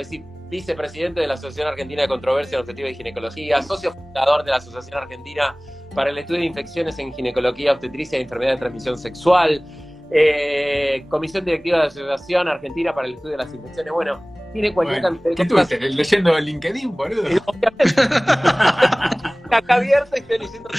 vicepresidente de la Asociación Argentina de Controversia en Obstetricia y Ginecología, socio fundador de la Asociación Argentina para el Estudio de Infecciones en Ginecología, Obstetricia y Enfermedad de Transmisión Sexual, eh, comisión directiva de la Asociación Argentina para el Estudio de las Infecciones. Bueno, tiene cualquier cantidad de ¿Qué estuviste leyendo LinkedIn, boludo? Acá abierto estoy leyendo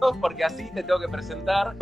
todos porque así te tengo que presentar.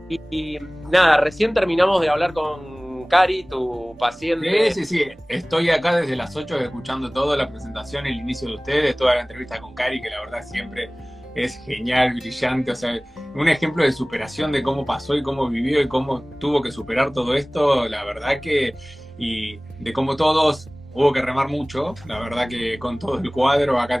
y nada, recién terminamos de hablar con Cari, tu paciente. Sí, sí, sí. Estoy acá desde las 8 escuchando todo, la presentación, el inicio de ustedes, toda la entrevista con Cari, que la verdad siempre es genial, brillante. O sea, un ejemplo de superación de cómo pasó y cómo vivió y cómo tuvo que superar todo esto, la verdad que. Y de cómo todos hubo que remar mucho. La verdad que con todo el cuadro, acá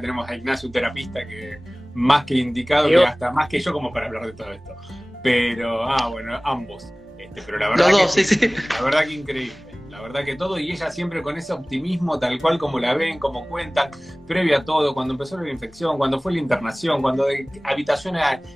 tenemos a Ignacio, terapista, que más que indicado, que hasta más que yo como para hablar de todo esto. Pero, ah, bueno, ambos. Este, pero la verdad, que, la verdad que increíble. La verdad que todo, y ella siempre con ese optimismo, tal cual como la ven, como cuentan, previo a todo, cuando empezó la infección, cuando fue la internación, cuando de habitación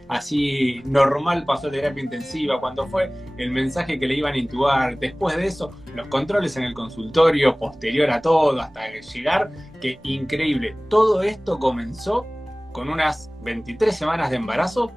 así normal pasó a terapia intensiva, cuando fue el mensaje que le iban a intubar, después de eso, los controles en el consultorio, posterior a todo, hasta llegar, que increíble. Todo esto comenzó con unas 23 semanas de embarazo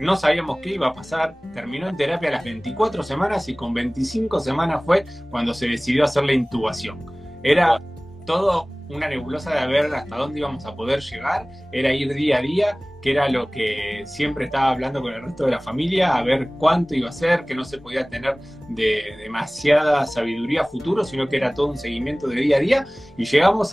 no sabíamos qué iba a pasar, terminó en terapia a las 24 semanas y con 25 semanas fue cuando se decidió hacer la intubación. Era todo una nebulosa de ver hasta dónde íbamos a poder llegar, era ir día a día que era lo que siempre estaba hablando con el resto de la familia, a ver cuánto iba a ser, que no se podía tener de demasiada sabiduría futuro, sino que era todo un seguimiento de día a día. Y llegamos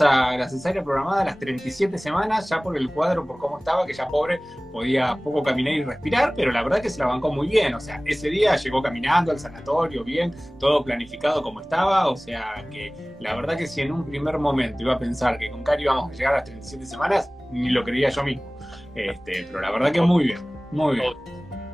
a la cesárea programada a las 37 semanas, ya por el cuadro, por cómo estaba, que ya pobre podía poco caminar y respirar, pero la verdad que se la bancó muy bien. O sea, ese día llegó caminando al sanatorio, bien, todo planificado como estaba. O sea, que la verdad que si en un primer momento iba a pensar que con Cari íbamos a llegar a las 37 semanas, ni lo creía yo mismo. Este, pero la verdad que muy bien, muy bien.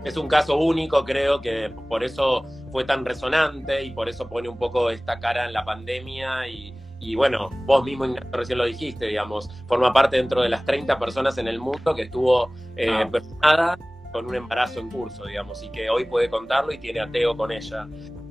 Es un caso único, creo que por eso fue tan resonante y por eso pone un poco esta cara en la pandemia y, bueno, vos mismo recién lo dijiste, digamos, forma parte dentro de las 30 personas en el mundo que estuvo eh, ah. con un embarazo en curso, digamos, y que hoy puede contarlo y tiene ateo con ella.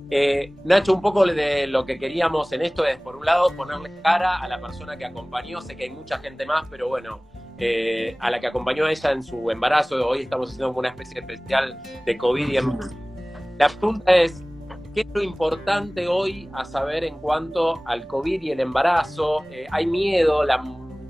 Eh, Nacho, un poco de lo que queríamos en esto es, por un lado, ponerle cara a la persona que acompañó. Sé que hay mucha gente más, pero bueno, eh, a la que acompañó a ella en su embarazo. Hoy estamos haciendo una especie especial de COVID. Y La pregunta es, ¿qué es lo importante hoy a saber en cuanto al COVID y el embarazo? Eh, ¿Hay miedo?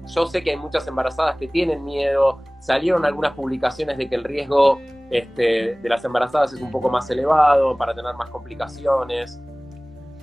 yo sé que hay muchas embarazadas que tienen miedo. Salieron algunas publicaciones de que el riesgo este, de las embarazadas es un poco más elevado para tener más complicaciones.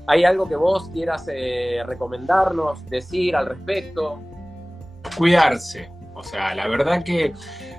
¿Hay algo que vos quieras eh, recomendarnos, decir al respecto? Cuidarse, o sea, la verdad que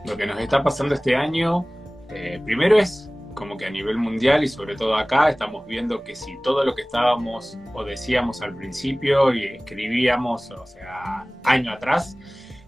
lo que nos está pasando este año, eh, primero es como que a nivel mundial y sobre todo acá estamos viendo que si todo lo que estábamos o decíamos al principio y escribíamos, o sea, año atrás,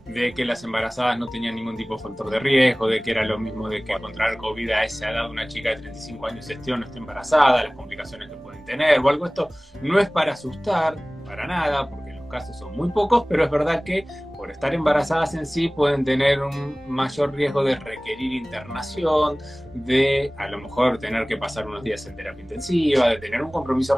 de que las embarazadas no tenían ningún tipo de factor de riesgo, de que era lo mismo de que contraer COVID a esa edad una chica de 35 años esté o no esté embarazada, las complicaciones que pueden tener o algo. Esto no es para asustar, para nada, porque casos son muy pocos, pero es verdad que por estar embarazadas en sí pueden tener un mayor riesgo de requerir internación, de a lo mejor tener que pasar unos días en terapia intensiva, de tener un compromiso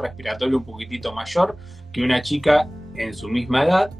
respiratorio un poquitito mayor que una chica en su misma edad,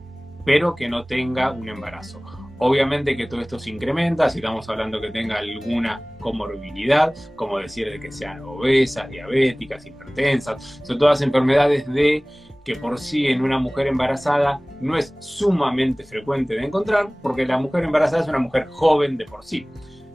pero que no tenga un embarazo. Obviamente que todo esto se incrementa si estamos hablando que tenga alguna comorbilidad, como decir de que sean obesas, diabéticas, hipertensas, son todas enfermedades de que por sí en una mujer embarazada no es sumamente frecuente de encontrar, porque la mujer embarazada es una mujer joven de por sí.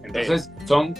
Entonces son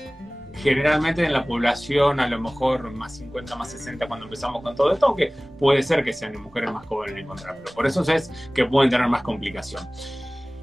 generalmente en la población a lo mejor más 50, más 60 cuando empezamos con todo esto, aunque puede ser que sean mujeres más jóvenes de encontrar, pero por eso es que pueden tener más complicación.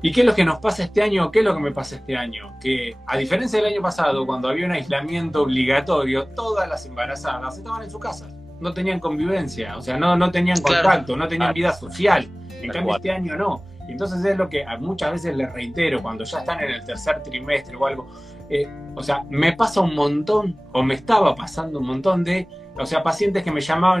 ¿Y qué es lo que nos pasa este año? ¿Qué es lo que me pasa este año? Que a diferencia del año pasado, cuando había un aislamiento obligatorio, todas las embarazadas estaban en su casa no tenían convivencia, o sea, no, no tenían contacto, no tenían vida social. En cambio, este año no. Entonces es lo que muchas veces les reitero, cuando ya están en el tercer trimestre o algo, eh, o sea, me pasa un montón, o me estaba pasando un montón de o sea, pacientes que me llamaban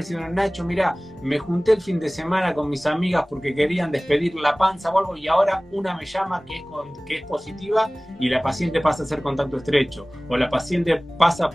diciendo, Nacho, mira, me junté el fin de semana con mis amigas porque querían despedir la panza o algo y ahora una me llama que es, que es positiva y la paciente pasa a ser contacto estrecho o la paciente pasa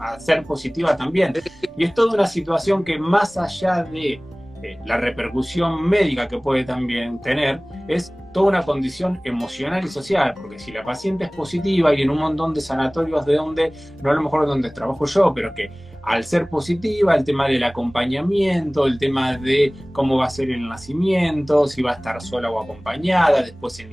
a ser positiva también. Y es toda una situación que más allá de eh, la repercusión médica que puede también tener, es toda una condición emocional y social, porque si la paciente es positiva y en un montón de sanatorios de donde, no a lo mejor donde trabajo yo, pero que al ser positiva, el tema del acompañamiento, el tema de cómo va a ser el nacimiento, si va a estar sola o acompañada, después en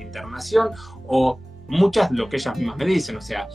internación, o muchas lo que ellas mismas me dicen, o sea,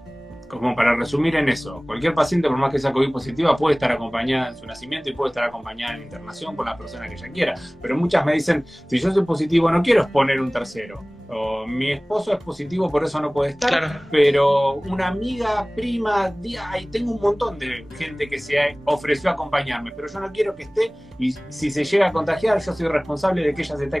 como para resumir en eso, cualquier paciente, por más que sea COVID positiva, puede estar acompañada en su nacimiento y puede estar acompañada en internación con la persona que ella quiera. Pero muchas me dicen, si yo soy positivo, no quiero exponer un tercero. O mi esposo es positivo, por eso no puede estar. Pero una amiga, prima, y tengo un montón de gente que se ofreció a acompañarme, pero yo no quiero que esté y si se llega a contagiar, yo soy responsable de que ella se esté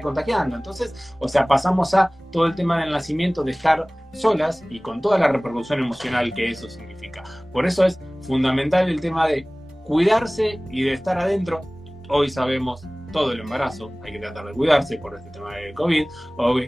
contagiando. Entonces, o sea, pasamos a todo el tema del nacimiento de estar solas y con toda la repercusión emocional que eso significa. Por eso es fundamental el tema de cuidarse y de estar adentro. Hoy sabemos todo el embarazo, hay que tratar de cuidarse por este tema del COVID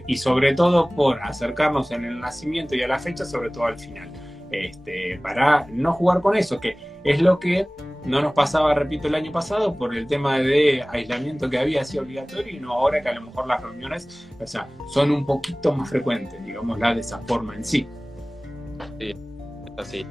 y sobre todo por acercarnos en el nacimiento y a la fecha, sobre todo al final, este, para no jugar con eso, que es lo que no nos pasaba, repito, el año pasado por el tema de aislamiento que había sido obligatorio y no ahora que a lo mejor las reuniones o sea, son un poquito más frecuentes, digámosla de esa forma en sí. Sí, así.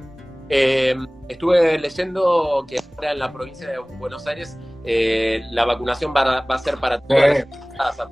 Eh, estuve leyendo que ahora en la provincia de Buenos Aires eh, la vacunación va, va, a ser para todas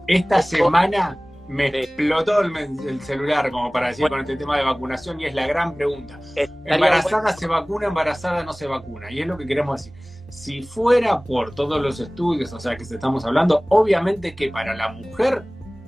Esta semana me explotó el, el, celular como para decir con este tema de vacunación y es la gran pregunta. ¿Embarazada se vacuna, embarazada no se vacuna? Y es lo que queremos decir. Si fuera por todos los estudios, o sea, que estamos hablando, obviamente que para la mujer,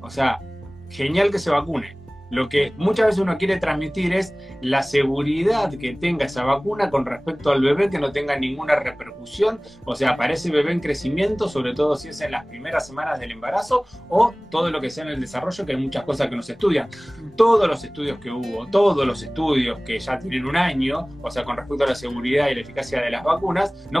o sea, genial que se vacune. Lo que muchas veces uno quiere transmitir es la seguridad que tenga esa vacuna con respecto al bebé, que no tenga ninguna repercusión, o sea, para ese bebé en crecimiento, sobre todo si es en las primeras semanas del embarazo o todo lo que sea en el desarrollo, que hay muchas cosas que no se estudian. Todos los estudios que hubo, todos los estudios que ya tienen un año, o sea, con respecto a la seguridad y la eficacia de las vacunas, no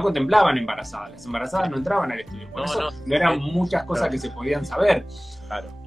contemplaban embarazadas. Las embarazadas no entraban al estudio. Por eso no, eran muchas cosas que se podían saber.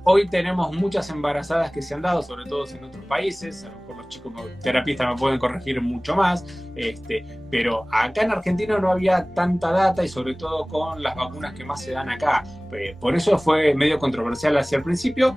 Hoy tenemos muchas embarazadas que se han dado, sobre todo en otros países. A lo mejor los chicos terapistas me pueden corregir mucho más. Este, pero acá en Argentina no había tanta data y sobre todo con las vacunas que más se dan acá. Eh, por eso fue medio controversial hacia el principio.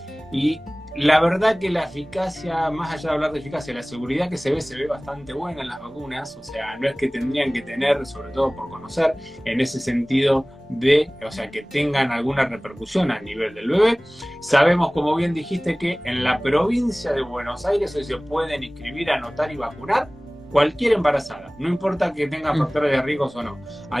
Y la verdad que la eficacia, más allá de hablar de eficacia, la seguridad que se ve, se ve bastante buena en las vacunas, o sea, no es que tendrían que tener, sobre todo por conocer, en ese sentido de, o sea, que tengan alguna repercusión a nivel del bebé. Sabemos, como bien dijiste, que en la provincia de Buenos Aires hoy se pueden inscribir, anotar y vacunar cualquier embarazada, no importa que tenga mm. factores de riesgo o no. A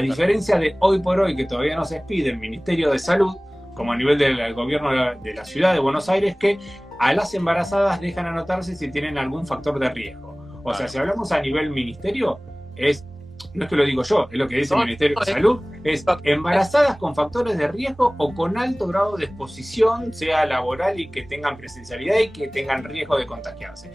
diferencia de hoy por hoy, que todavía no se expide el Ministerio de Salud, como a nivel del gobierno de la ciudad de Buenos Aires, que a las embarazadas dejan anotarse si tienen algún factor de riesgo. O sea, si hablamos a nivel ministerio, es, no es que lo digo yo, es lo que dice el Ministerio de Salud, es embarazadas con factores de riesgo o con alto grado de exposición, sea laboral y que tengan presencialidad y que tengan riesgo de contagiarse.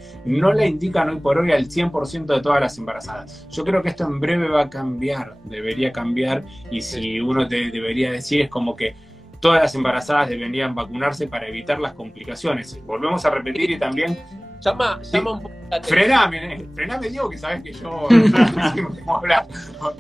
No la indican hoy por hoy al 100% de todas las embarazadas. Yo creo que esto en breve va a cambiar, debería cambiar, y si uno te debería decir es como que todas las embarazadas deberían vacunarse para evitar las complicaciones. Volvemos a repetir y también... Llama, llama un poco la atención. Frename, eh, frename, Diego, que sabes que yo no hablar.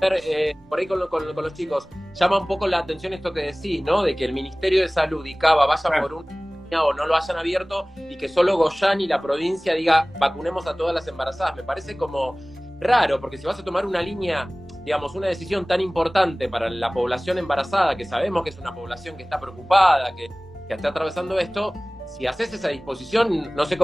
Eh, por ahí con, los chicos, llama un poco la atención esto que decís, ¿no? De que el Ministerio de Salud y Cava vaya por un o no lo hayan abierto y que solo Goyán y la provincia diga vacunemos a todas las embarazadas. Me parece como raro, porque si vas a tomar una línea digamos, una decisión tan importante para la población embarazada, que sabemos que es una población que está preocupada, que, está atravesando esto, si haces esa disposición, no sé qué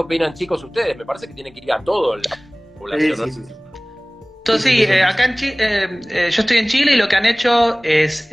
opinan chicos ustedes, me parece que tiene que ir a todo la población. Sí, Entonces, sí, eh, acá en Chile, eh, eh, yo estoy en Chile y lo que han hecho es,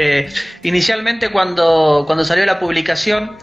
inicialmente cuando, cuando salió la publicación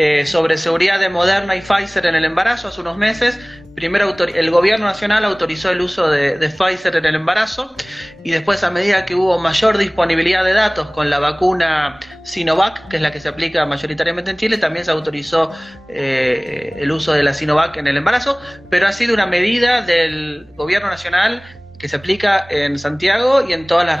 sobre seguridad de Moderna y Pfizer en el embarazo hace unos meses, primero el gobierno nacional autorizó el uso de, Pfizer en el embarazo y después a medida que hubo mayor disponibilidad de datos con la vacuna Sinovac, que es la que se aplica mayoritariamente en Chile, también se autorizó eh, el uso de la Sinovac en el embarazo, pero ha sido una medida del gobierno nacional que se aplica en Santiago y en todas las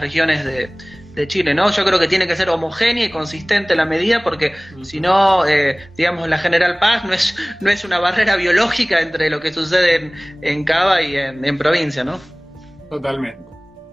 regiones de, de Chile, ¿no? Yo creo que tiene que ser homogénea y consistente la medida porque si no, eh, digamos, la General Paz no es, no es una barrera biológica entre lo que sucede en, en Cava y en, provincia, ¿no? Totalmente.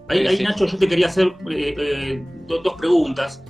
Ahí, Nacho, yo te quería hacer eh, eh, dos preguntas.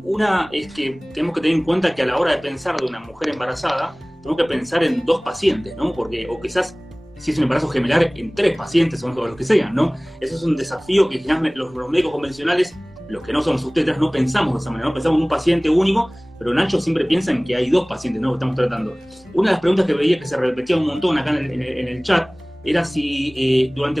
una es que tenemos que tener en cuenta que a la hora de pensar de una mujer embarazada, tenemos que pensar en dos pacientes, ¿no? Porque, o quizás si es un embarazo gemelar en tres pacientes o los que sean, ¿no? Eso es un desafío que los, los médicos convencionales, los que no somos ustedes, no pensamos de esa manera, no pensamos en un paciente único, pero Nacho siempre piensa en que hay dos pacientes, ¿no? Que estamos tratando. Una de las preguntas que veía que se repetía un montón acá en el, chat era si eh, durante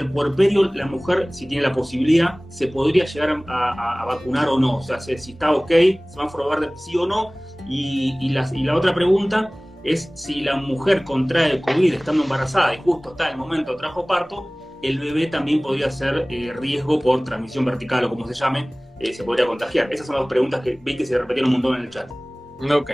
el puerperio la mujer, si tiene la posibilidad, se podría llegar a, vacunar o no. O sea, si, está ok, se va a probar de sí o no. Y, y, y la otra pregunta es si la mujer contrae COVID estando embarazada y justo está en el momento trajo parto, el bebé también podría ser eh, riesgo por transmisión vertical o como se llame, eh, se podría contagiar. Esas son las preguntas que vi que se repetieron un montón en el chat. Ok.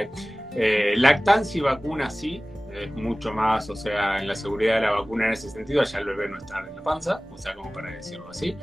Eh, lactancia y vacuna sí, es mucho más, o sea, en la seguridad de la vacuna en ese sentido, allá el bebé no está en la panza, o sea, como para decirlo así.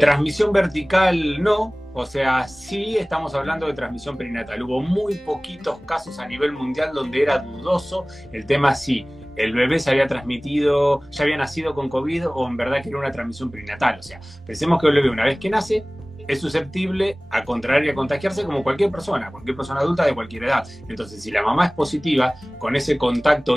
Transmisión vertical no, o sea, sí estamos hablando de transmisión perinatal. Hubo muy poquitos casos a nivel mundial donde era dudoso el tema si el bebé se había transmitido, ya había nacido con COVID o en verdad que era una transmisión perinatal. O sea, pensemos que el bebé una vez que nace es susceptible a contraer y a contagiarse como cualquier persona, cualquier persona adulta de cualquier edad. Entonces, si la mamá es positiva, con ese contacto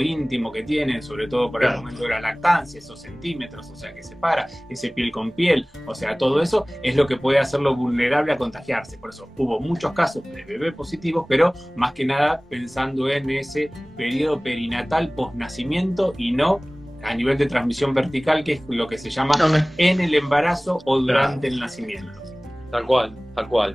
íntimo que tiene, sobre todo por el momento de la lactancia, esos centímetros, o sea, que separa, ese piel con piel, o sea, todo eso es lo que puede hacerlo vulnerable a contagiarse. Por eso hubo muchos casos de bebés positivos, pero más que nada pensando en ese periodo perinatal post-nacimiento y no a nivel de transmisión vertical, que es lo que se llama No, en el embarazo o durante el nacimiento. Tal cual, tal cual.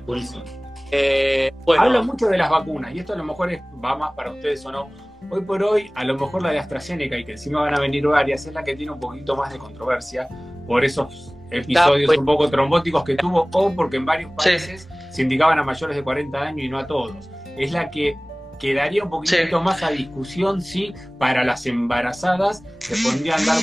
Buenísimo. Eh, bueno, Hablo mucho de las vacunas, y esto a lo mejor es- va más para ustedes o no. Hoy por hoy, a lo mejor la de AstraZeneca, y que encima van a venir varias, es la que tiene un poquito más de controversia por esos episodios pues- un poco trombóticos que tuvo, o porque en varios Sí. países se indicaban a mayores de 40 años y no a todos. Es la que quedaría un poquito Sí. más a discusión si para las embarazadas se pondrían dar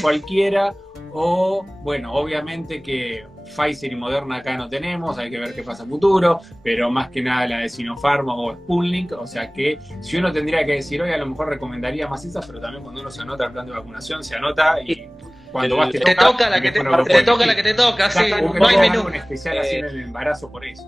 cualquiera, o bueno, obviamente que Pfizer y Moderna acá no tenemos, hay que ver qué pasa a futuro, pero más que nada la de Sinopharm o Sputnik, o sea que si uno tendría que decir hoy, a lo mejor recomendaría más esas, pero también cuando uno se anota el plan de vacunación, se anota y cuando vas te, Te toca la que te, te toca la que te toca, sí, no hay menú. en especial así Eh, en el embarazo por eso.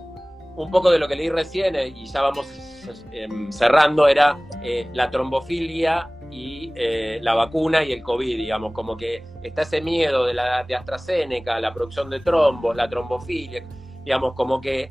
un poco de lo que leí recién eh, y ya vamos em, cerrando era eh, la trombofilia y eh, la vacuna y el COVID, digamos, como que está ese miedo de la de AstraZeneca, la producción de trombos, la trombofilia, digamos, como que,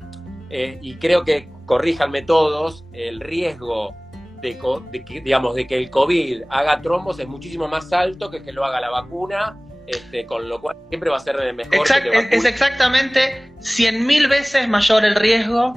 eh, y creo que, corríjanme todos, el riesgo de, de que, digamos, de que el COVID haga trombos es muchísimo más alto que que lo haga la vacuna, este, con lo cual siempre va a ser mejor. Exact- es, exactamente 100.000 veces mayor el riesgo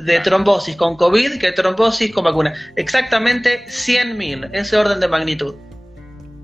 de trombosis con COVID que trombosis con vacuna. Exactamente 100.000, ese orden de magnitud.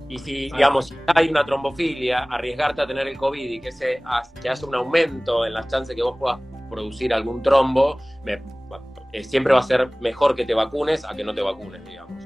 Y si, digamos, si hay una trombofilia, arriesgarte a tener el COVID y que, se, que haya un aumento en las chances que vos puedas producir algún trombo, me- eh, siempre va a ser mejor que te vacunes a que no te vacunes, digamos.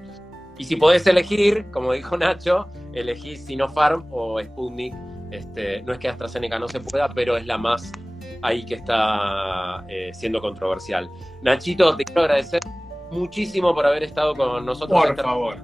Y si podés elegir, como dijo Nacho, elegís Sinopharm o Sputnik. Este, no es que AstraZeneca no se pueda, pero es la más ahí que está eh, siendo controversial. Nachito, te quiero agradecer muchísimo por haber estado con nosotros. Por esta- favor.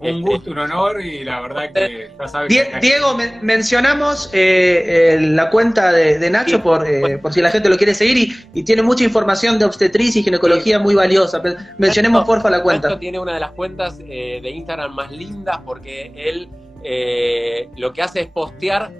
Un gusto, un honor y la verdad que ya sabes Die- que- Diego, men- mencionamos eh, eh, la cuenta de, de Nacho Sí. por, eh, por si la gente lo quiere seguir y, y tiene mucha información de obstetricia y ginecología muy valiosa. Mencionemos porfa la Nacho cuenta. tiene una de las cuentas eh, de Instagram más lindas porque él eh, lo que hace es postear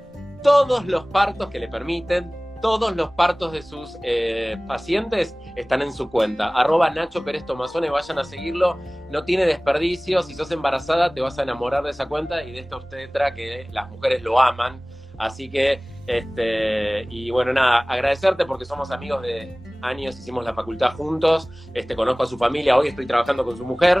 todos los partos que le permiten, todos los partos de sus eh, pacientes están en su cuenta. Arroba Nacho Pérez Tomazone, vayan a seguirlo. No tiene desperdicio. Si sos embarazada, te vas a enamorar de esa cuenta y de esta obstetra que las mujeres lo aman. Así que, este, y bueno, nada, agradecerte porque somos amigos de años, hicimos la facultad juntos, este, conozco a su familia, hoy estoy trabajando con su mujer,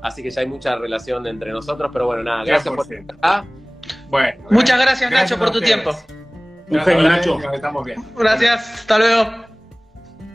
así que ya hay mucha relación entre nosotros, pero bueno, nada, gracias por 100%. estar acá. Bueno, Muchas gracias, Nacho, por tu ustedes. tiempo. Un genio, Nacho. estamos viendo. Gracias, hasta luego.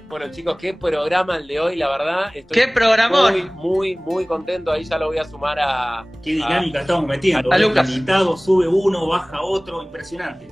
Bueno, chicos, qué programa el de hoy, la verdad. Estoy ¡Qué programón! muy, muy, muy contento. Ahí ya lo voy a sumar a. Qué dinámica estamos metiendo. A El Lucas. invitado sube uno, baja otro, impresionante.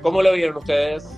¿Cómo lo vieron ustedes?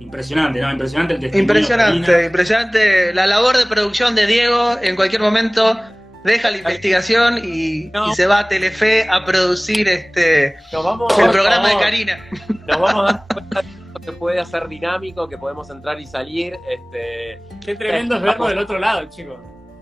Impresionante, ¿no? Impresionante el testimonio. Impresionante, impresionante. La labor de producción de Diego en cualquier momento deja la investigación y, No. y se va a Telefe a producir este Nos vamos, el programa de Karina. Nos vamos a dar cuenta de que se puede hacer dinámico, que podemos entrar y salir. Este, Qué tremendo es verlo del otro lado, chicos.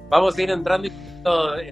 Vamos a ir entrando y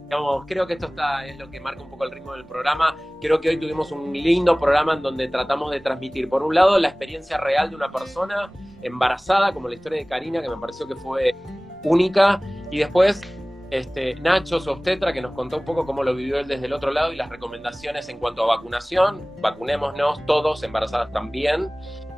digamos, creo que esto está, es lo que marca un poco el ritmo del programa. Creo que hoy tuvimos un lindo programa en donde tratamos de transmitir, por un lado, la experiencia real de una persona embarazada, como la historia de Karina, que me pareció que fue única, y después este, Nacho, su obstetra, que nos contó un poco cómo lo vivió él desde el otro lado y las recomendaciones en cuanto a vacunación. Vacunémonos todos, embarazadas también.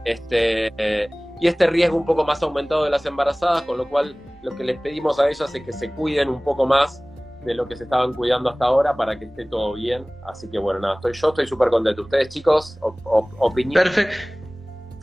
Este, y este riesgo un poco más aumentado de las embarazadas, con lo cual lo que les pedimos a ellas es que se cuiden un poco más de lo que se estaban cuidando hasta ahora para que esté todo bien. Así que bueno, nada, estoy yo, estoy súper contento. Ustedes, chicos, op- op- opinión. Perfecto.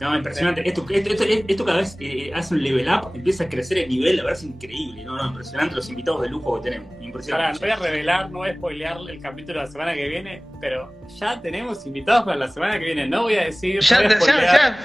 No, impresionante. Esto, esto, esto, esto cada vez eh, hace un level up, empieza a crecer el nivel, la verdad es increíble. No, no, impresionante los invitados de lujo que tenemos. Ahora, Impresionante. no voy a revelar, no voy a spoilear el capítulo de la semana que viene, pero ya tenemos invitados para la semana que viene. No voy a decir. Ya, no voy a ya, ya.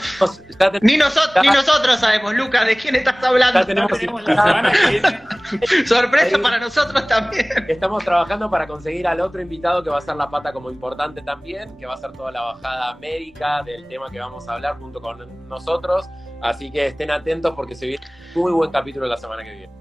Ya ten- Ni, nosotros, ni nosotros sabemos, Lucas, de quién estás hablando. Ya tenemos- Ya tenemos la semana que viene. Sorpresa para nosotros también. Estamos trabajando para conseguir al otro invitado que va a ser la pata como importante también, que va a ser toda la bajada médica del tema que vamos a hablar junto con nosotros. Así que estén atentos porque se viene un muy buen capítulo la semana que viene.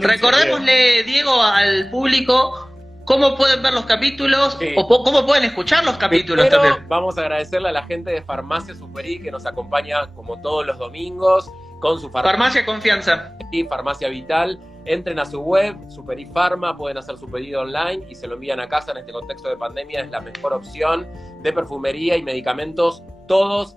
Recordémosle, Diego, al público cómo pueden ver los capítulos Sí. o cómo pueden escuchar los capítulos también. vamos a agradecerle a la gente de Farmacia Superi que nos acompaña como todos los domingos con su farmacia. Farmacia Confianza. y Farmacia Vital. Entren a su web, Superi Pharma, pueden hacer su pedido online y se lo envían a casa en este contexto de pandemia. Es la mejor opción de perfumería y medicamentos, todos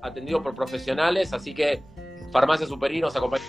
atendidos por profesionales. Así que Farmacia Superi nos acompaña.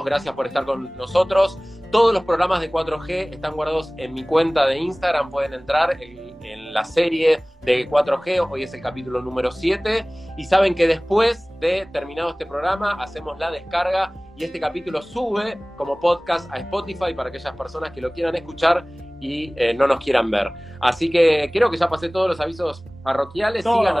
Gracias por estar con nosotros. Todos los programas de 4G están guardados en mi cuenta de Instagram. Pueden entrar en, en la serie de 4G. Hoy es el capítulo número 7. Y saben que después de terminado este programa, hacemos la descarga y este capítulo sube como podcast a Spotify para aquellas personas que lo quieran escuchar y eh, no nos quieran ver. Así que creo que ya pasé todos los avisos parroquiales. Todos. Sigan a-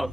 Ar-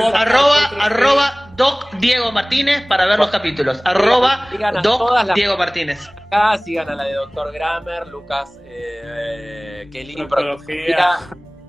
Todos, arroba, arroba Doc Diego Martínez para ver los capítulos. Arroba Sigan a Doc todas las Diego Martínez. acá, sigan a la de Dr. Grammer, Lucas eh, Kelly,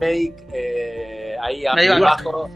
Medic, eh, ahí Medivac. abajo.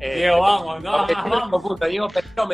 Eh, Diego, vamos, no, Aunque no me vamos. Diego Pedro.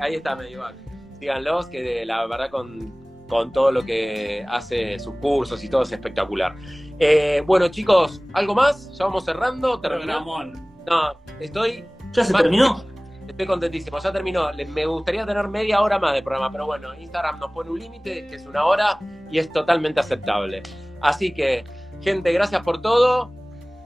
Ahí está Medivac. Síganlos, que de- la verdad con, con todo lo que hace sus cursos y todo es espectacular. Eh, bueno, chicos, ¿algo más? Ya vamos cerrando. ¿Terminó? Programón. No, estoy, ¿Ya se Más- terminó? estoy contentísimo. Ya terminó. Me gustaría tener media hora más de programa, pero bueno, Instagram nos pone un límite, que es una hora, y es totalmente aceptable. Así que, gente, gracias por todo.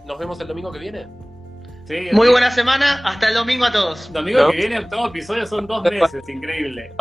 Nos vemos el domingo que viene. Sí, Muy buena semana. Hasta el domingo a todos. Domingo ¿No? que viene, el todo episodio son dos meses, increíble.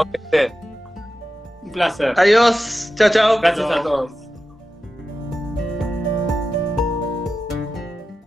Un placer. Adiós. Chao, chao. Gracias a todos.